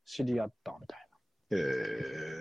知り合ったみたいえ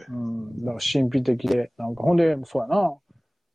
ー、な。うん。だから神秘的で、なんかほんで、そうやな、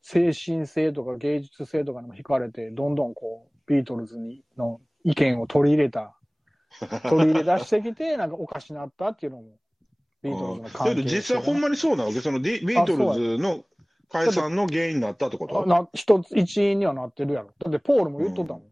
精神性とか芸術性とかにも惹かれて、どんどんこう、ビートルズにの意見を取り入れた、取り入れ出してきて、なんかおかしなったっていうのも、ビートルズの関係ど実際ほんまにそうなわけ？そのビートルズの解散の原因になったってこと？あな一つ、一員にはなってるやろ。だって、ポールも言っとったもん。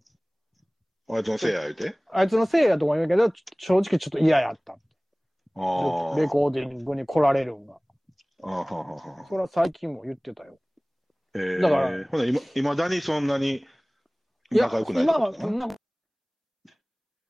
あいつのせいや言うて？あいつのせいやとも言うけど、ち正直ちょっと嫌やった。レコーディングに来られるんが。あはははそれは最近も言ってたよ。えー、だからほな、いま、だにそんなに仲良くないって今はそんな、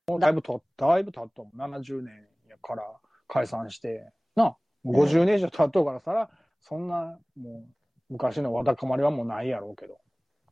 もうだいぶとだいぶ経ったもん。70年やから解散して、な、もう50年以上経っとうからさ、そんな、もう、昔のわだかまりはもうないやろうけど。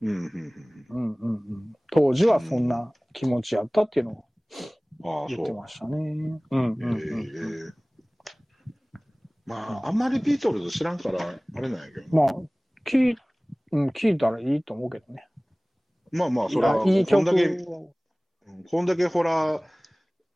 うん、うん、うんうんうん。当時はそんな気持ちやったっていうのを言って。ましたね。うんうんえうん。ーまあ、あんまりビートルズ知らんから、あれなんやけど。まあ、聞い、うん、聞いたらいいと思うけどね。まあまあ、それは、いい曲こんだけ、こんだけほら、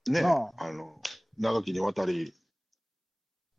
ね、なあの、長きにわたり、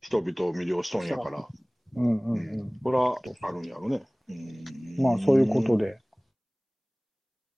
人々を魅了しとんやから、うんうんうん。それはあるんやろね。うんまあ、そういうこと。で、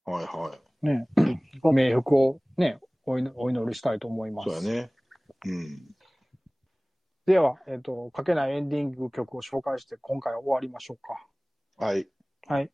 はいはい。ね、ご冥福をね、お祈お祈りしたいと思います。そうやね。うん。では、えっ、と、かけないエンディング曲を紹介して、今回は終わりましょうか。はい。はい。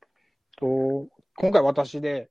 と今回私で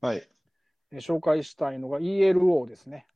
はい。えー紹介したいのが ELO ですね。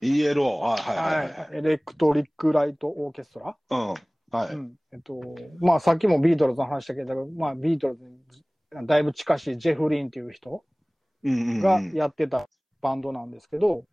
ELO。あはいはいはいはい。エレクトリック・ライト・オーケストラ。うん。はい。うんえっと、まあさっきもビートルズの話したけど、まあビートルズにだいぶ近しいジェフ・リンっていう人うんうんうん。がやってたバンドなんですけど、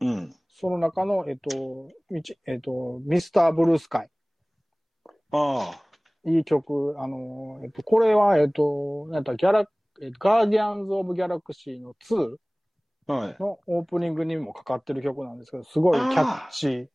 うん。その中の、えっと、みちえっと、ミスター・ブルースカイ。あいい曲、あの、えっと、これは、えっと、なんだ、ギャラ、えガーディアンズ・オブ・ギャラクシーの2あ。はい。のオープニングにもかかってる曲なんですけど、すごいキャッチー、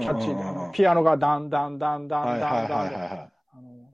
キキャッチーで、あのはピアノがダンダンダンダンいはいダンダンで、はいはあの、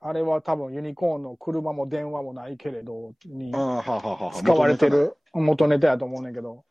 あれは多分ユニコーンの車も電話もないけれど、に。使われてる元ネタやと思うねんけど、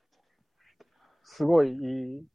すごいいい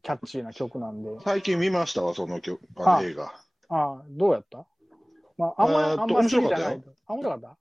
キャッチーな曲なんで、最近見ましたわ、その曲、あの映画。ああ、どうやった？まあ、あんま、えーっとあんま好きじゃ面白かったよない。あ、面白かった？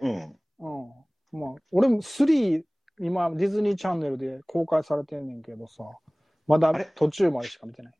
うん。うん。まあ、俺も3、今、ディズニーチャンネルで公開されてんねんけどさ、まだ途中までしか見てない。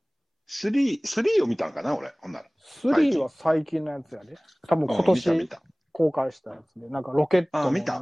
3、3を見たんかな、俺？ほんなら。3は最近のやつやで。多分今うん。公開したやつで、なんかロケットあの見た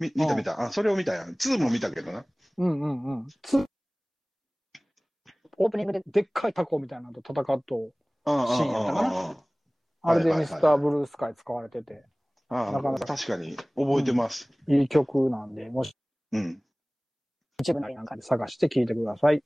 見た見た。あ、それを見たやん。2も見たけどな。うんうんうん。つオープニングででっかいタコみたいなのと戦っと、ああ、シーンやったかなああれでミスターブルースカイ使われてて、ああなかなか確かに覚えてます。いい曲なんで、もしうん。YouTube なりなんかで探して聴いてください。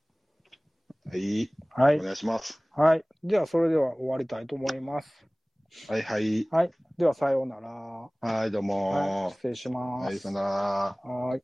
はい。はい。お願いします。はい。では、それでは終わりたいと思います。はいはい。はい。では、さようなら。はい、どうはい。も失礼しまはい、す。さよなら。はい。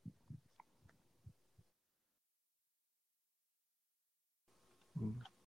うん